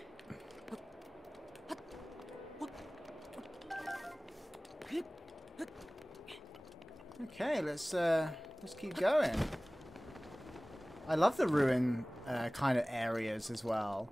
Okay, let's uh, let's keep going. I love the ruin uh, kind of areas as well.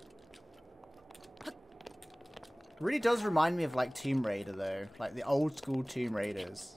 Really does remind me of like Tomb Raider though. Like the old school Tomb Raiders.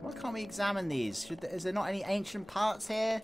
Why can't we examine these? There, is there not any ancient parts here?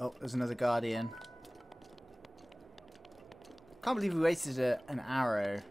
Oh, there's another guardian. Can't believe we wasted a, an arrow.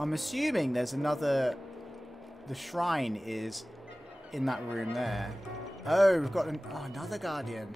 I'm assuming there's another... The shrine is in that room there. Oh, we've got an, oh, another guardian.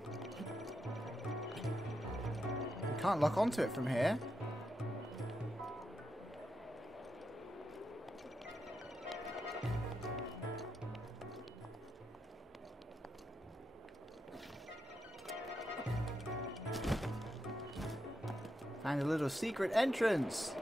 We can't lock onto it from here. Find a little secret entrance.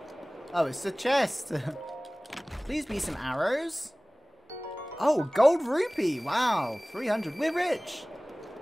Oh, it's the chest. Please be some arrows. Oh, gold rupee. Wow, 300. We're rich.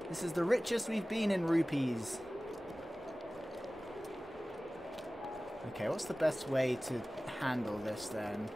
This is the richest we've been in rupees. Okay, what's the best way to handle this then?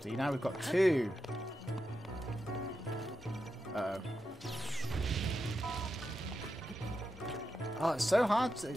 See, now we've got two. Oh, it's so hard to...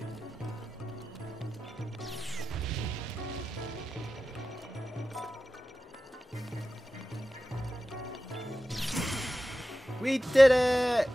We did it!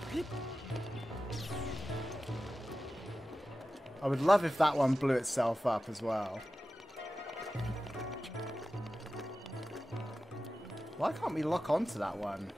I would love if that one blew itself up as well. Why can't we lock onto that one?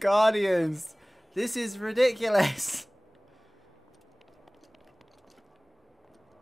Guardians. This is ridiculous.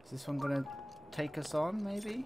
Is this one gonna take us on? Maybe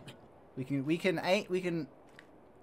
we can. We can. Eight. We can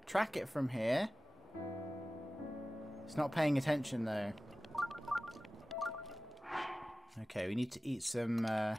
track it from here. It's not paying attention though. Okay, we need to eat some. Uh...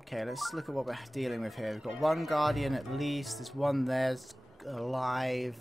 Okay, let's look at what we're dealing with here. We've got one guardian at least. There's one there's alive.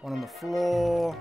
One on the floor.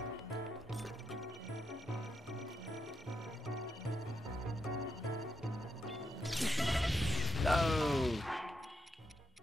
No!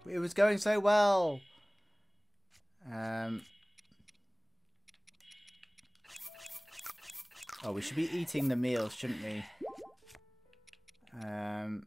It was going so well! Um... Oh, we should be eating the meals, shouldn't we? Um...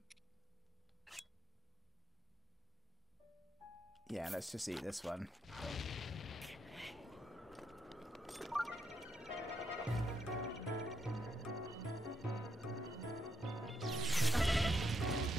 Yeah, let's just eat this one.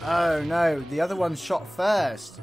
Oh no, the other one shot first.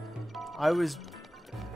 I was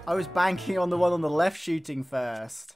I was banking on the one on the left shooting first.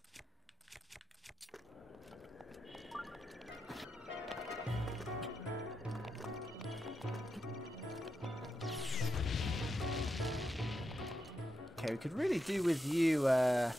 Okay, we could really do with you, uh...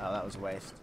Oh, that was a waste.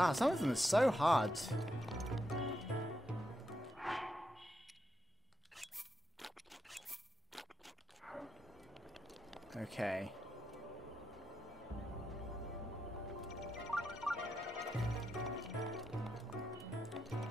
Wow, some of them are so hard. Okay.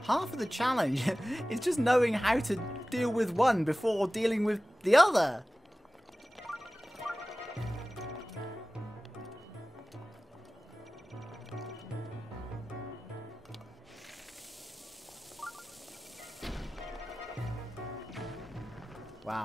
Half of the challenge is just knowing how to deal with one before dealing with the other.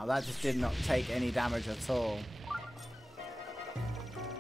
Wow, that just did not take any damage at all.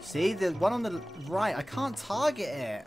See, the one on the right, I can't target it.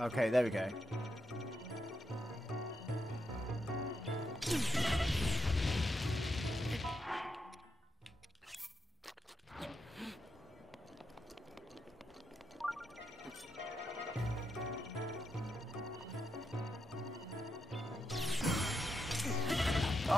Okay, there we go.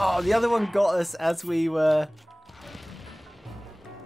Oh, the other one got us as we were...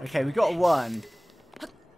Okay, we got one.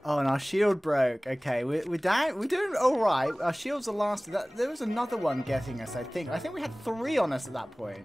Oh, and our shield broke. Okay, we're, we're down. We're doing all right. Our shields are lasting. That, there was another one getting us, I think. I think we had three on us at that point.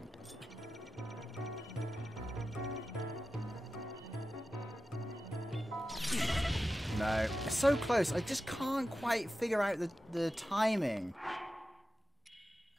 No. So close. I just can't quite figure out the, the timing.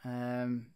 Um...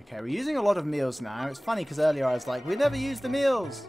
Okay, we're using a lot of meals now. It's funny because earlier I was like, we never use the meals.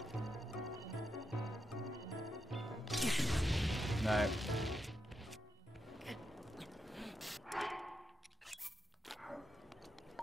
No.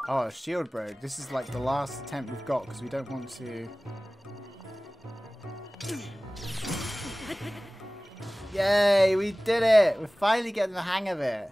Oh, shield broke. This is like the last attempt we've got because we don't want to... Yay, we did it! We're finally getting the hang of it.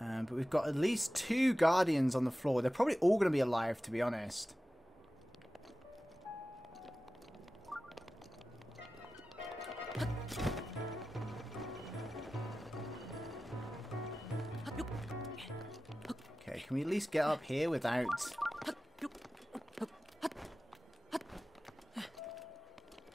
Um, but we've got at least two Guardians on the floor. They're probably all going to be alive, to be honest. Okay, can we at least get up here without...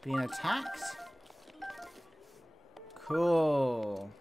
being attacked? Cool.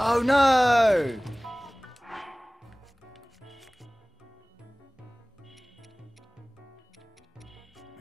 Oh no!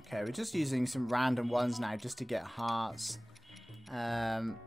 Okay, we're just using some random ones now just to get hearts. Um,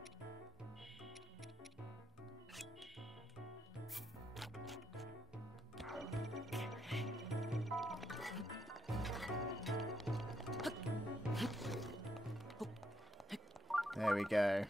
there we go.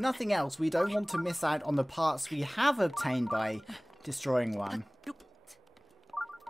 Nothing else, we don't want to miss out on the parts we have obtained by destroying one.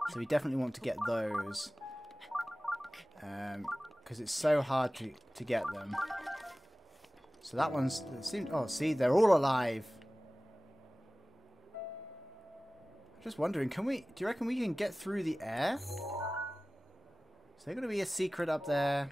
So we definitely want to get those. Because um, it's so hard to, to get them. So that one's... Seemed, oh, see, they're all alive. I'm just wondering, can we... Do you reckon we can get through the air? Is there going to be a secret up there?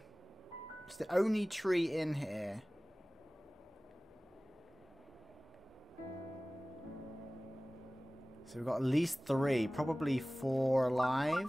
It's the only tree in here. So we've got at least three, probably four alive.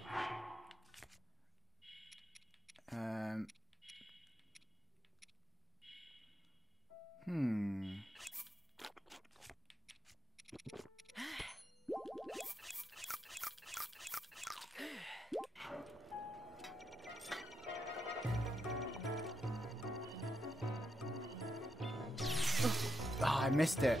Missed it.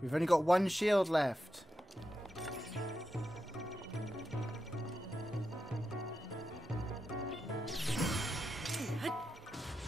We've only got one shield left.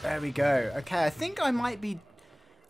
There we go. Okay, I think I might be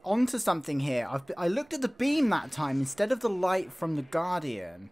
onto something here. I've, I looked at the beam that time instead of the light from the Guardian.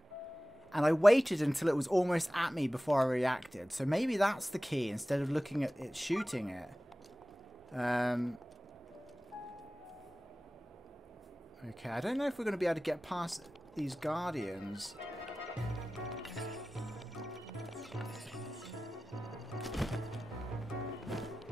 And I waited until it was almost at me before I reacted. So maybe that's the key instead of looking at it shooting it. Um, Okay, I don't know if we're going to be able to get past these guardians.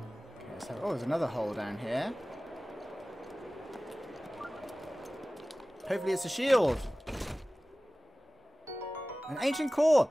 Okay, so, oh, there's another hole down here. Hopefully it's a shield. An ancient core.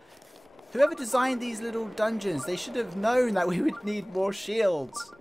Whoever designed these little dungeons, they should have known that we would need more shields.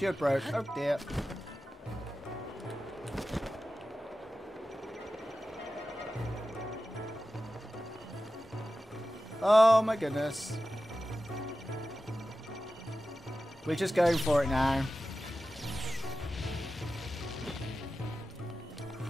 Shield broke. Oh dear. Oh my goodness. We're just going for it now.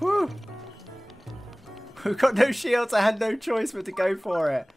Whew. We've got no shields. I had no choice but to go for it.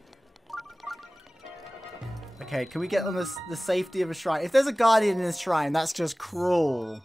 Okay, can we get on the, the safety of a shrine? If there's a guardian in this shrine, that's just cruel.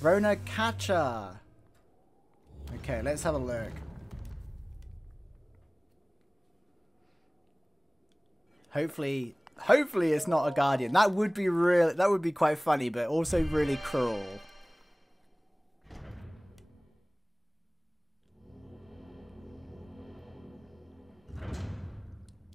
Rona Catcher. Okay, let's have a look. Hopefully, hopefully it's not a guardian. That would be real. That would be quite funny, but also really cruel.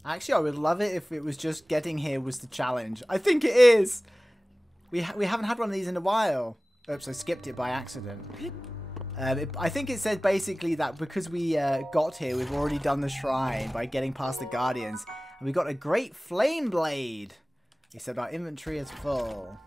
Actually, I would love it if it was just getting here was the challenge. I think it is. We, ha we haven't had one of these in a while. Oops, I skipped it by accident. Um, it, I think it said basically that because we uh, got here, we've already done the shrine by getting past the guardians. And we got a great flame blade. He said our inventory is full.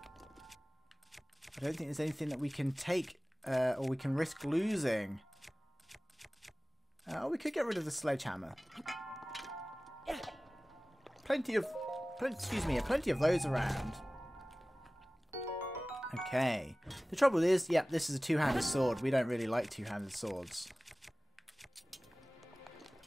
I don't think there's anything that we can take uh, or we can risk losing. Uh, we could get rid of the sledgehammer. Plenty of, excuse me, plenty of those around. Okay. The trouble is, yep, this is a two-handed sword. We don't really like two-handed swords.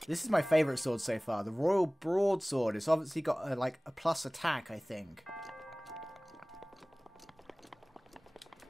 This is my favourite sword so far. The Royal Broadsword. It's obviously got a, like a plus attack, I think.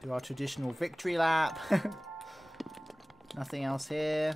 Do our traditional victory lap. Nothing else here.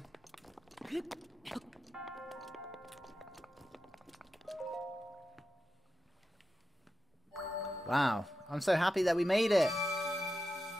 Wow. I'm so happy that we made it.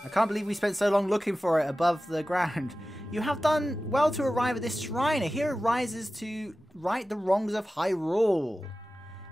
I can't believe we spent so long looking for it above the ground. You have done well to arrive at this shrine. A hero rises to right the wrongs of Hyrule.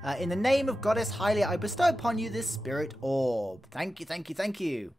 Uh, in the name of Goddess Hylia, I bestow upon you this spirit orb. Thank you, thank you, thank you.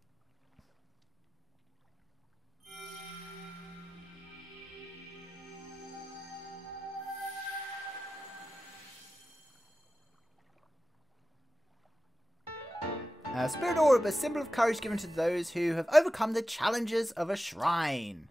Uh, Spirit Orb, a symbol of courage given to those who have overcome the challenges of a shrine.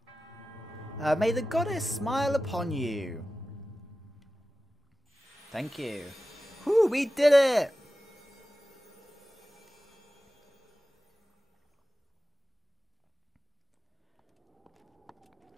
Uh, may the goddess smile upon you. Thank you. Whew, we did it!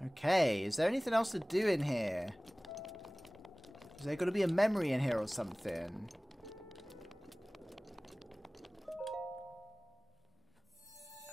Okay, is there anything else to do in here? Is there going to be a memory in here or something?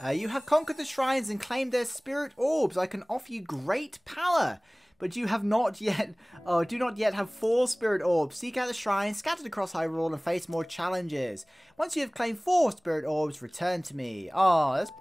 Uh, you have conquered the shrines and claimed their spirit orbs. I can offer you great power. But you have not yet, oh, do not yet have four spirit orbs. Seek out the shrines, scattered across Hyrule, and face more challenges. Once you have claimed four spirit orbs, return to me. Oh, that's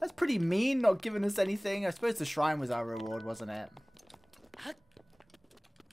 that's pretty mean, not giving us anything. I suppose the shrine was our reward, wasn't it?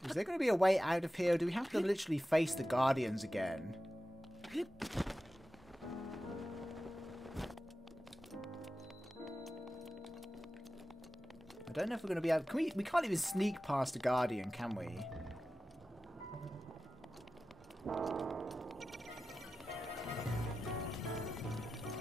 Is there going to be a way out of here? Do we have to literally face the Guardians again? Don't know if we're going to be able... Can we, we can't even sneak past a Guardian, can we?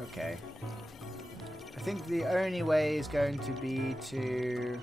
Okay. I think the only way is going to be to...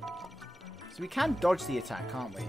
So we can dodge the attack, can't we?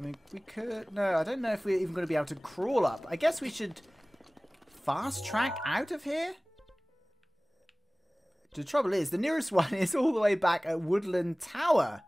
I mean, we could... No, I don't know if we're even going to be able to crawl up. I guess we should fast track out of here? The trouble is, the nearest one is all the way back at Woodland Tower.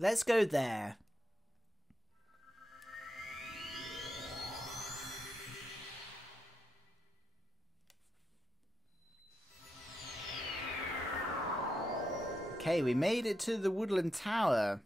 Let's go there. Okay, we made it to the Woodland Tower.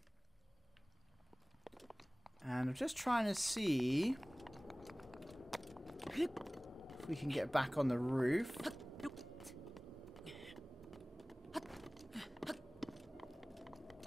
And I'm just trying to see if we can get back on the roof.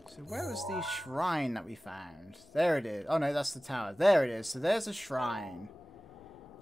So where was the shrine that we found? There it is. Oh no, that's the tower. There it is. So there's a shrine.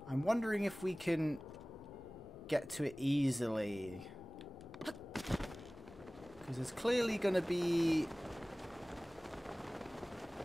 I'm wondering if we can get to it easily. Because there's clearly going to be...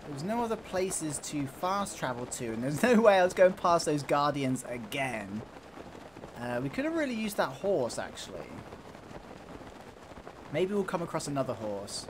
There's no other places to fast travel to, and there's no way I was going past those guardians again. Uh, we could have really used that horse, actually. Maybe we'll come across another horse.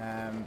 Um,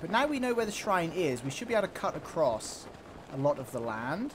but now we know where the shrine is, we should be able to cut across a lot of the land.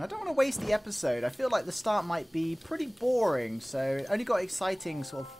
And I don't want to waste the episode. I feel like the start might be pretty boring, so it only got exciting sort of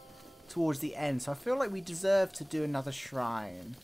towards the end. So I feel like we deserve to do another shrine.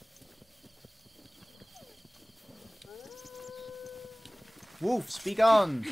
Wolves, be gone!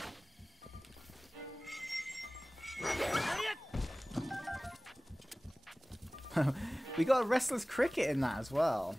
we got a restless cricket in that as well.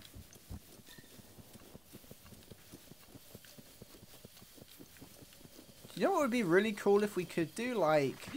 You know what would be really cool if we could do like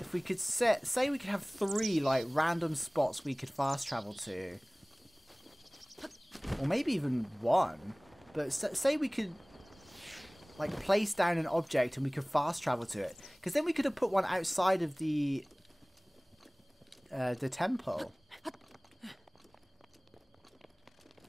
if we could set say we could have three like random spots we could fast travel to. Or maybe even one. But say we could like place down an object and we could fast travel to it. Because then we could have put one outside of the uh, the temple.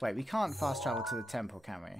Wait, we can't fast travel to the temple, can we?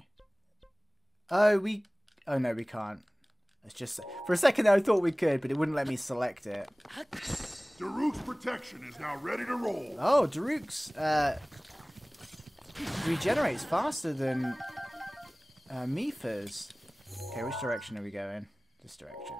Oh, we... Oh, no, we can't. It's just... For a second there, I thought we could, but it wouldn't let me select it. Daruk's protection is now ready to roll. Oh, Daruk's uh, regenerates faster than uh, Mipha's. Okay, which direction are we going? This direction.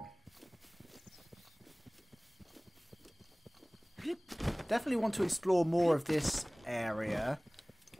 Definitely want to explore more of this area.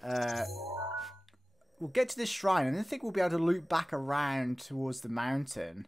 Uh, we'll get to this shrine and I think we'll be able to loop back around towards the mountain.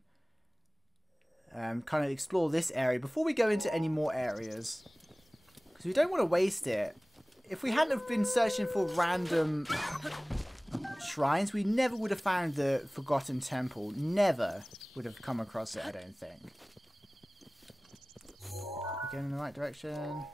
Um, kind of explore this area before we go into any more areas. Because we don't want to waste it. If we hadn't have been searching for random shrines, we never would have found the Forgotten Temple. Never would have come across it, I don't think. We're going in the right direction.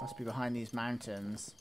Must be behind these mountains.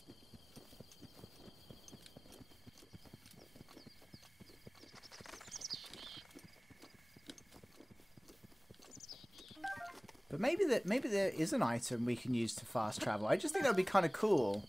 But maybe that maybe there is an item we can use to fast travel. I just think that would be kind of cool.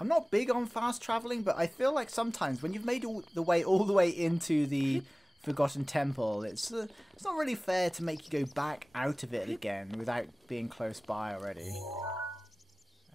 I'm not big on fast traveling, but I feel like sometimes when you've made all the way all the way into the Forgotten Temple, it's uh, it's not really fair to make you go back out of it again without being close by already.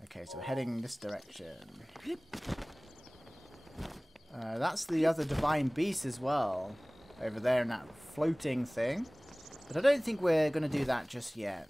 Okay, so we're heading this direction. Uh, that's the other divine beast as well, over there in that floating thing. But I don't think we're going to do that just yet.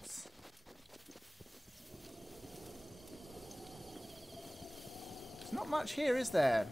There's not much here, is there?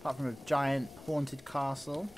Apart from a giant haunted castle.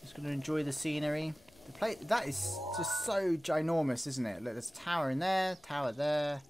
Just going to enjoy the scenery. The play that is just so ginormous, isn't it? Look, there's a tower in there, tower there,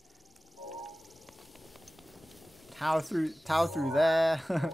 tower through, tower through there.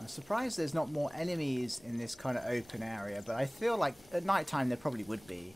I'm surprised there's not more enemies in this kind of open area, but I feel like at night time there probably would be.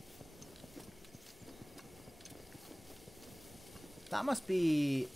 That must be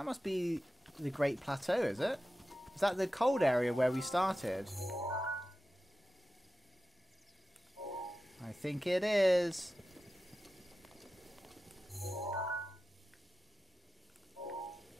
that must be the Great Plateau, is it? Is that the cold area where we started? I think it is.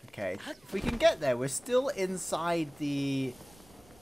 Okay, if we can get there, we're still inside the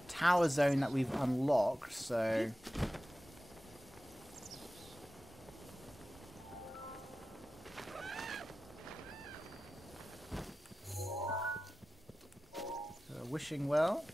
tower zone that we've unlocked, so... wishing well.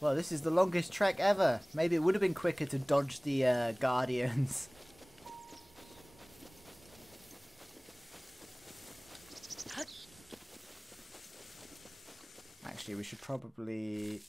Well, this is the longest trek ever. Maybe it would have been quicker to dodge the uh, Guardians. Actually, we should probably...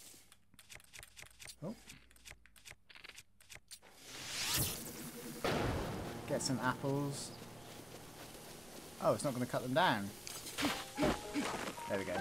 Oh. Get some apples. Oh, it's not going to cut them down. There we go.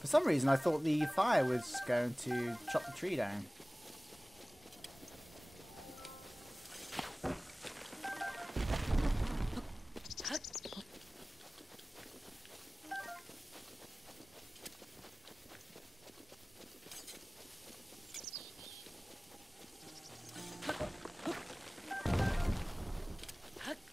For some reason, I thought the fire was going to chop the tree down.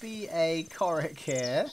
Be a Korok here.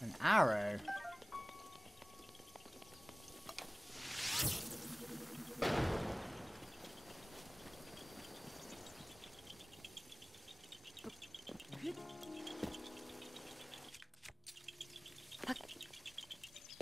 An arrow.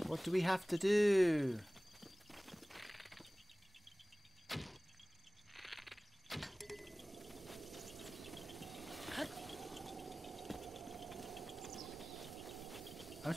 What do we have to do?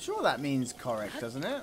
Sure that means correct, doesn't it?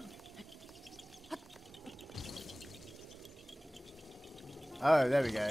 Oh, there we go.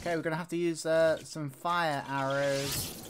Okay, we're going to have to use uh, some fire arrows.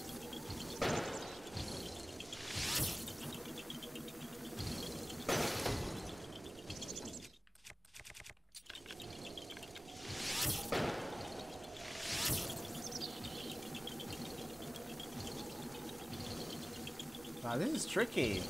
This is tricky.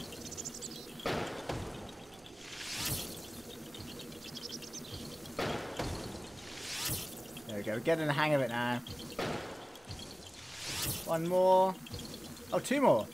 There we go. We're getting the hang of it now. One more. Oh, two more.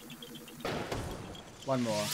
One more.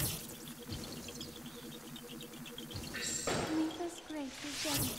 Mipha's grace is ready.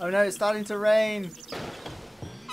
Oh no, it's starting to rain.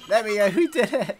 There we go, we did it.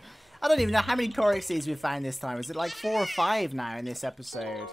I don't even know how many Korok seeds we found this time. Is it like four or five now in this episode?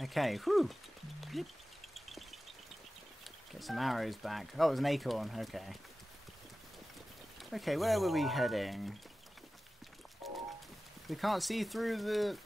Okay, whew. Get some arrows back. Oh, it was an acorn. Okay. Okay, where were we heading? We can't see through the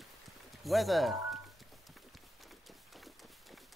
weather.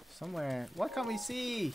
Somewhere. Why can't we see?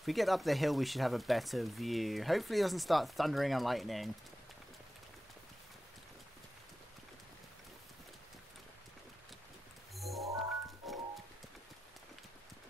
If we get up the hill, we should have a better view. Hopefully it doesn't start thundering and lightning.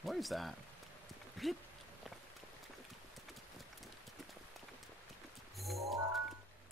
What is that?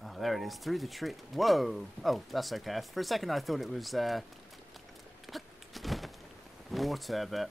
Oh, there it is. Through the tree. Whoa! Oh, that's okay. For a second I thought it was uh, water, but...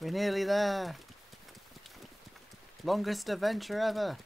We're nearly there. Longest adventure ever.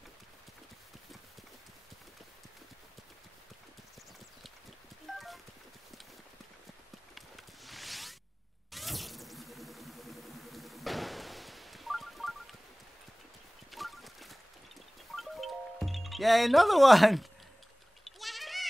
Yay, another one!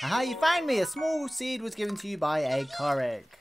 Aha, you find me! A small seed was given to you by a Korok.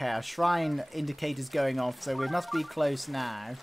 Okay, our shrine indicator's going off, so we must be close now.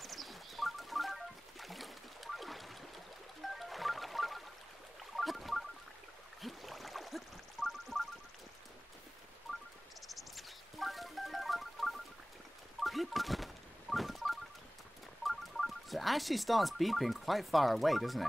So it actually starts beeping quite far away, doesn't it?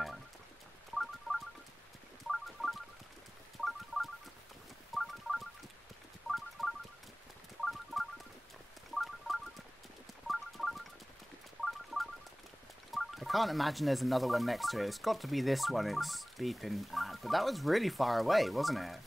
Can't imagine there's another one next to it. It's got to be this one it's beeping at. But that was really far away, wasn't it?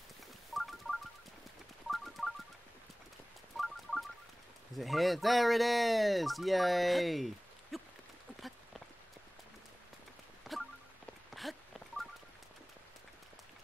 Is it here? There it is! Yay!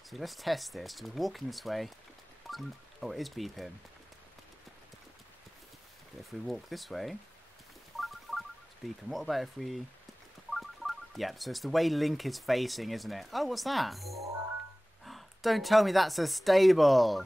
See, let's test this. So we're walking this way. Oh, it is beeping. But if we walk this way, it's beeping. What about if we... Yep, so it's the way Link is facing, isn't it? Oh, what's that? Don't tell me that's a stable.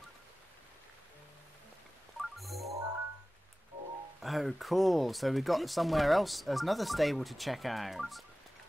Oh, cool. So we've got somewhere else. Another stable to check out.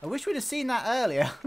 I wish we'd have seen that earlier.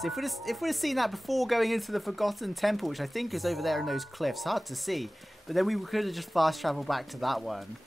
See, if we'd, have, if we'd have seen that before going into the Forgotten Temple, which I think is over there in those cliffs, hard to see. But then we could have just fast traveled back to that one.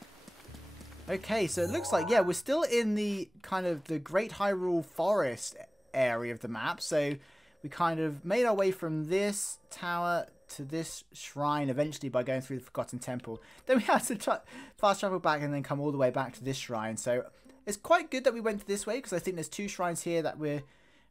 Okay, so it looks like, yeah, we're still in the kind of the Great Hyrule Forest area of the map. So we kind of made our way from this tower to this shrine eventually by going through the Forgotten Temple. Then we had to tra fast travel back and then come all the way back to this shrine. So it's quite good that we went this way because I think there's two shrines here that we're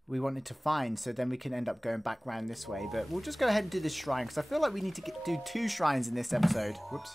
we wanted to find so then we can end up going back round this way but we'll just go ahead and do this shrine because I feel like we need to get, do two shrines in this episode whoops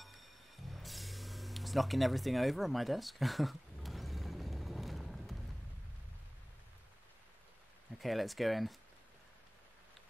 knocking everything over on my desk. Okay let's go in.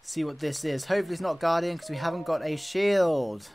See what this is. Hopefully it's not guardian because we haven't got a shield.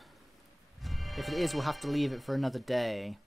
If it is we'll have to leave it for another day.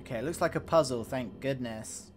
Okay looks like a puzzle thank goodness.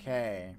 Okay.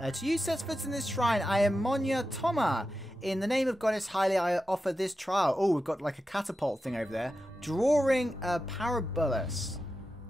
Uh, to you sets foot in this shrine, I am Monya Toma. In the name of Goddess Hylia, I offer this trial. Oh, we've got like a catapult thing over there. Drawing a parabolas.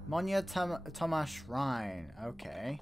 Monya Tom Toma Shrine. Okay.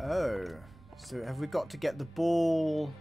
Oh. So have we got to get the ball...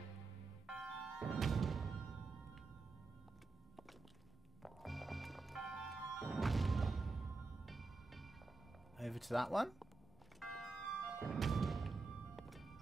Over to that one.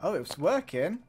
Oh, it was working.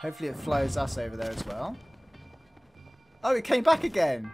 Hopefully it flows us over there as well. Oh, it came back again.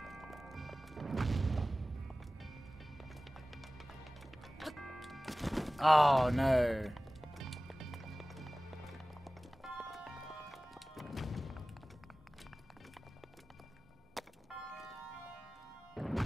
Oh, no.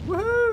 Woohoo!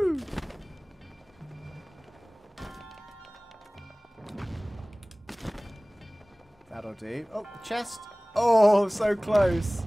That'll do. Oh, chest. Oh, so close.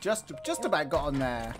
Just just about got on there.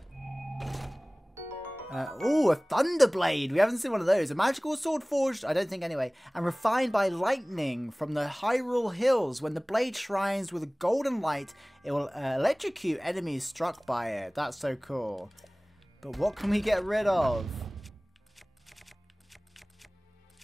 Uh, oh, a Thunderblade. We haven't seen one of those. A magical sword forged, I don't think anyway, and refined by lightning from the Hyrule Hills. When the blade shines with a golden light, it will uh, electrocute enemies struck by it. That's so cool. But what can we get rid of?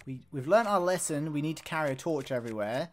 We, we've learned our lesson. We need to carry a torch everywhere.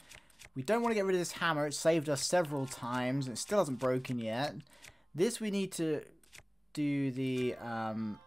We don't want to get rid of this hammer. It saved us several times. It still hasn't broken yet. This we need to do the um,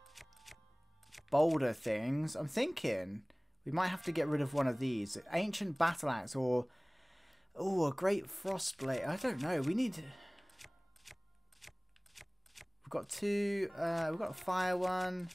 boulder things. I'm thinking we might have to get rid of one of these. Ancient battle axe or... Oh, a great frost blade. I don't know. We need... We've got two... Uh, we've got a fire one.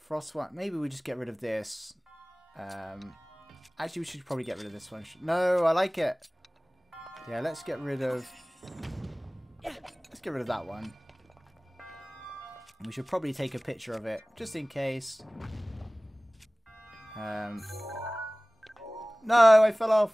Frost one. Maybe we just get rid of this. Um, actually, we should probably get rid of this one. No, I like it. Yeah, let's get rid of... Let's get rid of that one. We should probably take a picture of it, just in case. Um, no, I fell off.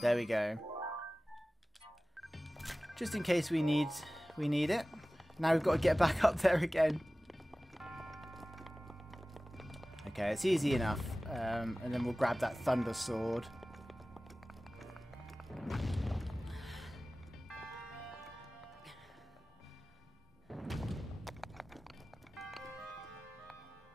There we go. Just in case we need we need it. Now we've got to get back up there again. Okay, it's easy enough. Um, and then we'll grab that thunder sword.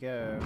We go.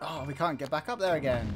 Oh, we can't get back up there again.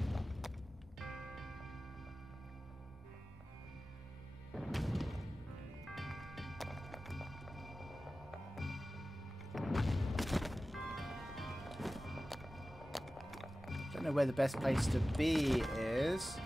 Don't know where the best place to be is.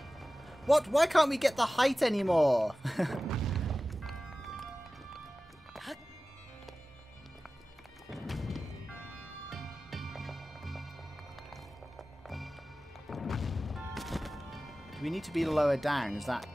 What? Why can't we get the height anymore? Do we need to be lower down? Is that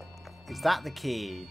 is that the key?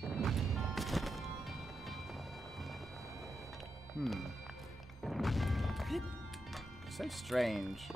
Hmm. So strange.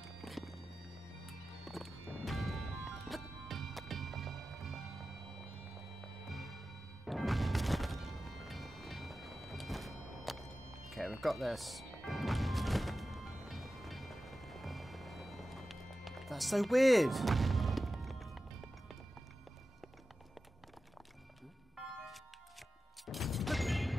That's so weird.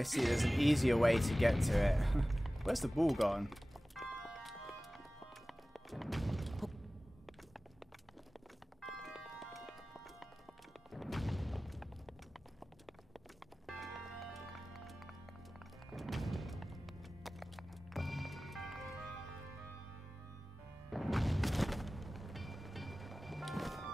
I see. There's an easier way to get to it. Where's the ball gone?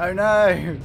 Oh no!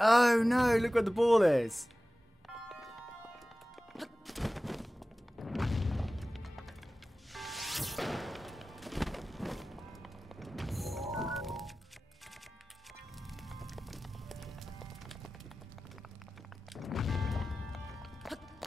Oh no, look where the ball is.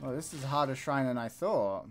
Well, this is a harder shrine than I thought.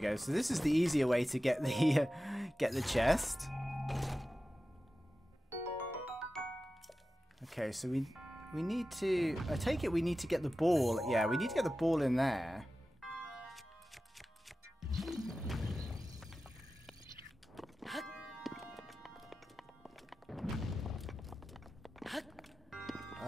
We go. So this is the easier way to get the uh, get the chest. Okay, so we we need to. I take it we need to get the ball. Yeah, we need to get the ball in there.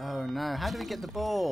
Oh no! How do we get the ball?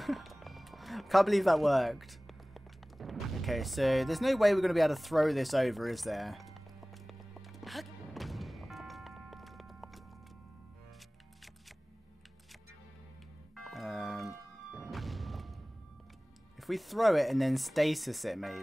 Can't believe that worked. Okay, so there's no way we're going to be able to throw this over, is there? Um, if we throw it and then stasis it, maybe.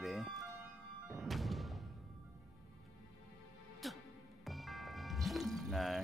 No.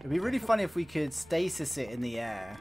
It'd be really funny if we could stasis it in the air.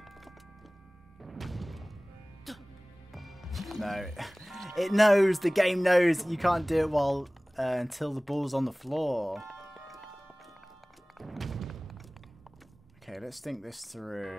No. It knows, the game knows you can't do it while uh, until the ball's on the floor. Okay, let's think this through.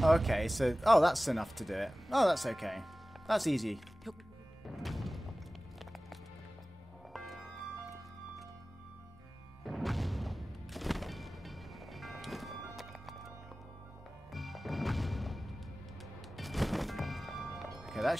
Okay, so... Oh, that's enough to do it. Oh, that's okay. That's easy.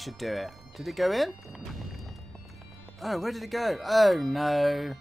Should do it. Did it go in? Oh, where did it go? Oh, no.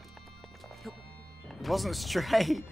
It wasn't straight.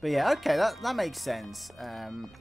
But yeah, okay, that, that makes sense. Um,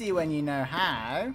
Easy when you know how.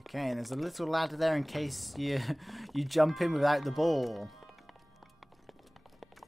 Okay, and there's a little ladder there in case you you jump in without the ball.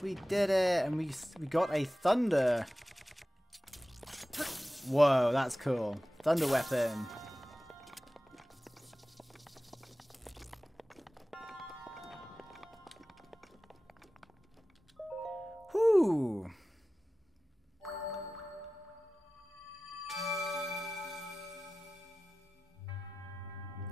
We did it, and we we got a thunder. Whoa, that's cool. Thunder weapon.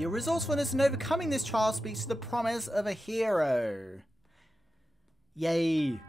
Your resourcefulness in overcoming this trial speaks to the promise of a hero. Yay.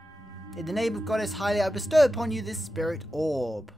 In the name of Goddess Hylia, I bestow upon you this spirit orb.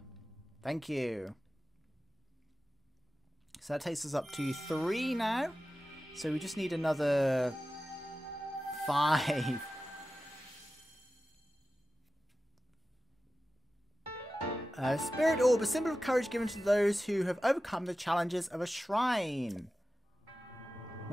Thank you. So that takes us up to three now. So we just need another five. Uh, Spirit Orb, a symbol of courage given to those who have overcome the challenges of a shrine.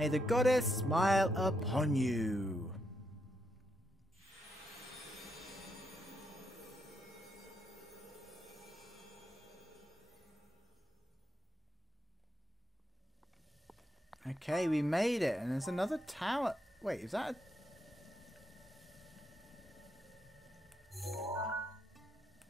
May the goddess smile upon you. Okay, we made it, and there's another tower. Wait, is that?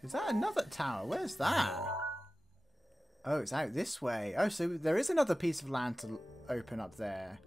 Is that another tower? Where's that? Oh, it's out this way. Oh, so there is another piece of land to open up there.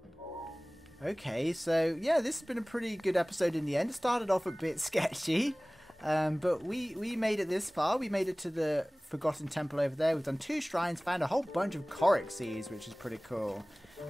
Okay, so yeah, this has been a pretty good episode in the end. It started off a bit sketchy, um, but we, we made it this far. We made it to the Forgotten Temple over there. We've done two shrines, found a whole bunch of Korok seeds, which is pretty cool.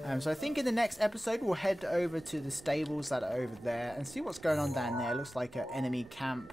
Um, so I think in the next episode, we'll head over to the stables that are over there and see what's going on down there. Looks like an enemy camp.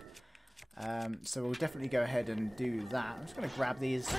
Um, so we'll definitely go ahead and do that. I'm just going to grab these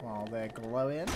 while they're glowing.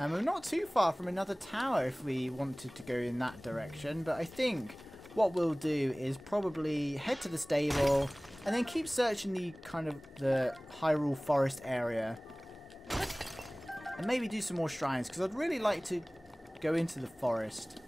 And we're not too far from another tower if we wanted to go in that direction. But I think what we'll do is probably head to the stable and then keep searching the kind of the Hyrule Forest area. And maybe do some more shrines because I'd really like to go into the forest.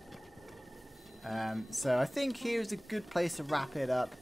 Um, so I think here's a good place to wrap it up.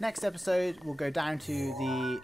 next episode, we'll go down to the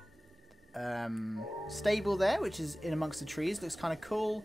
um, stable there, which is in amongst the trees. Looks kind of cool.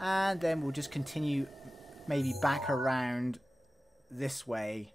And then we'll just continue maybe back around this way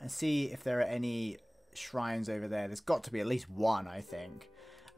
and see if there are any shrines over there. There's got to be at least one, I think.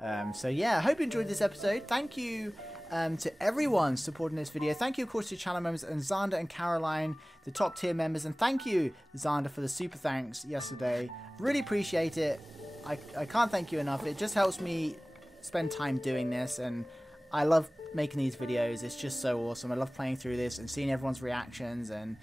Um, so yeah, I hope you enjoyed this episode. Thank you um, to everyone supporting this video. Thank you, of course, to channel members and Xander and Caroline, the top tier members. And thank you, Xander, for the super thanks yesterday. Really appreciate it. I, I can't thank you enough. It just helps me spend time doing this. And I love making these videos. It's just so awesome. I love playing through this and seeing everyone's reactions and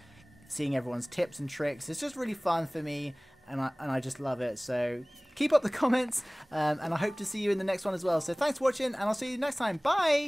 seeing everyone's tips and tricks. It's just really fun for me. And I, and I just love it. So keep up the comments. Um, and I hope to see you in the next one as well. So thanks for watching. And I'll see you next time. Bye.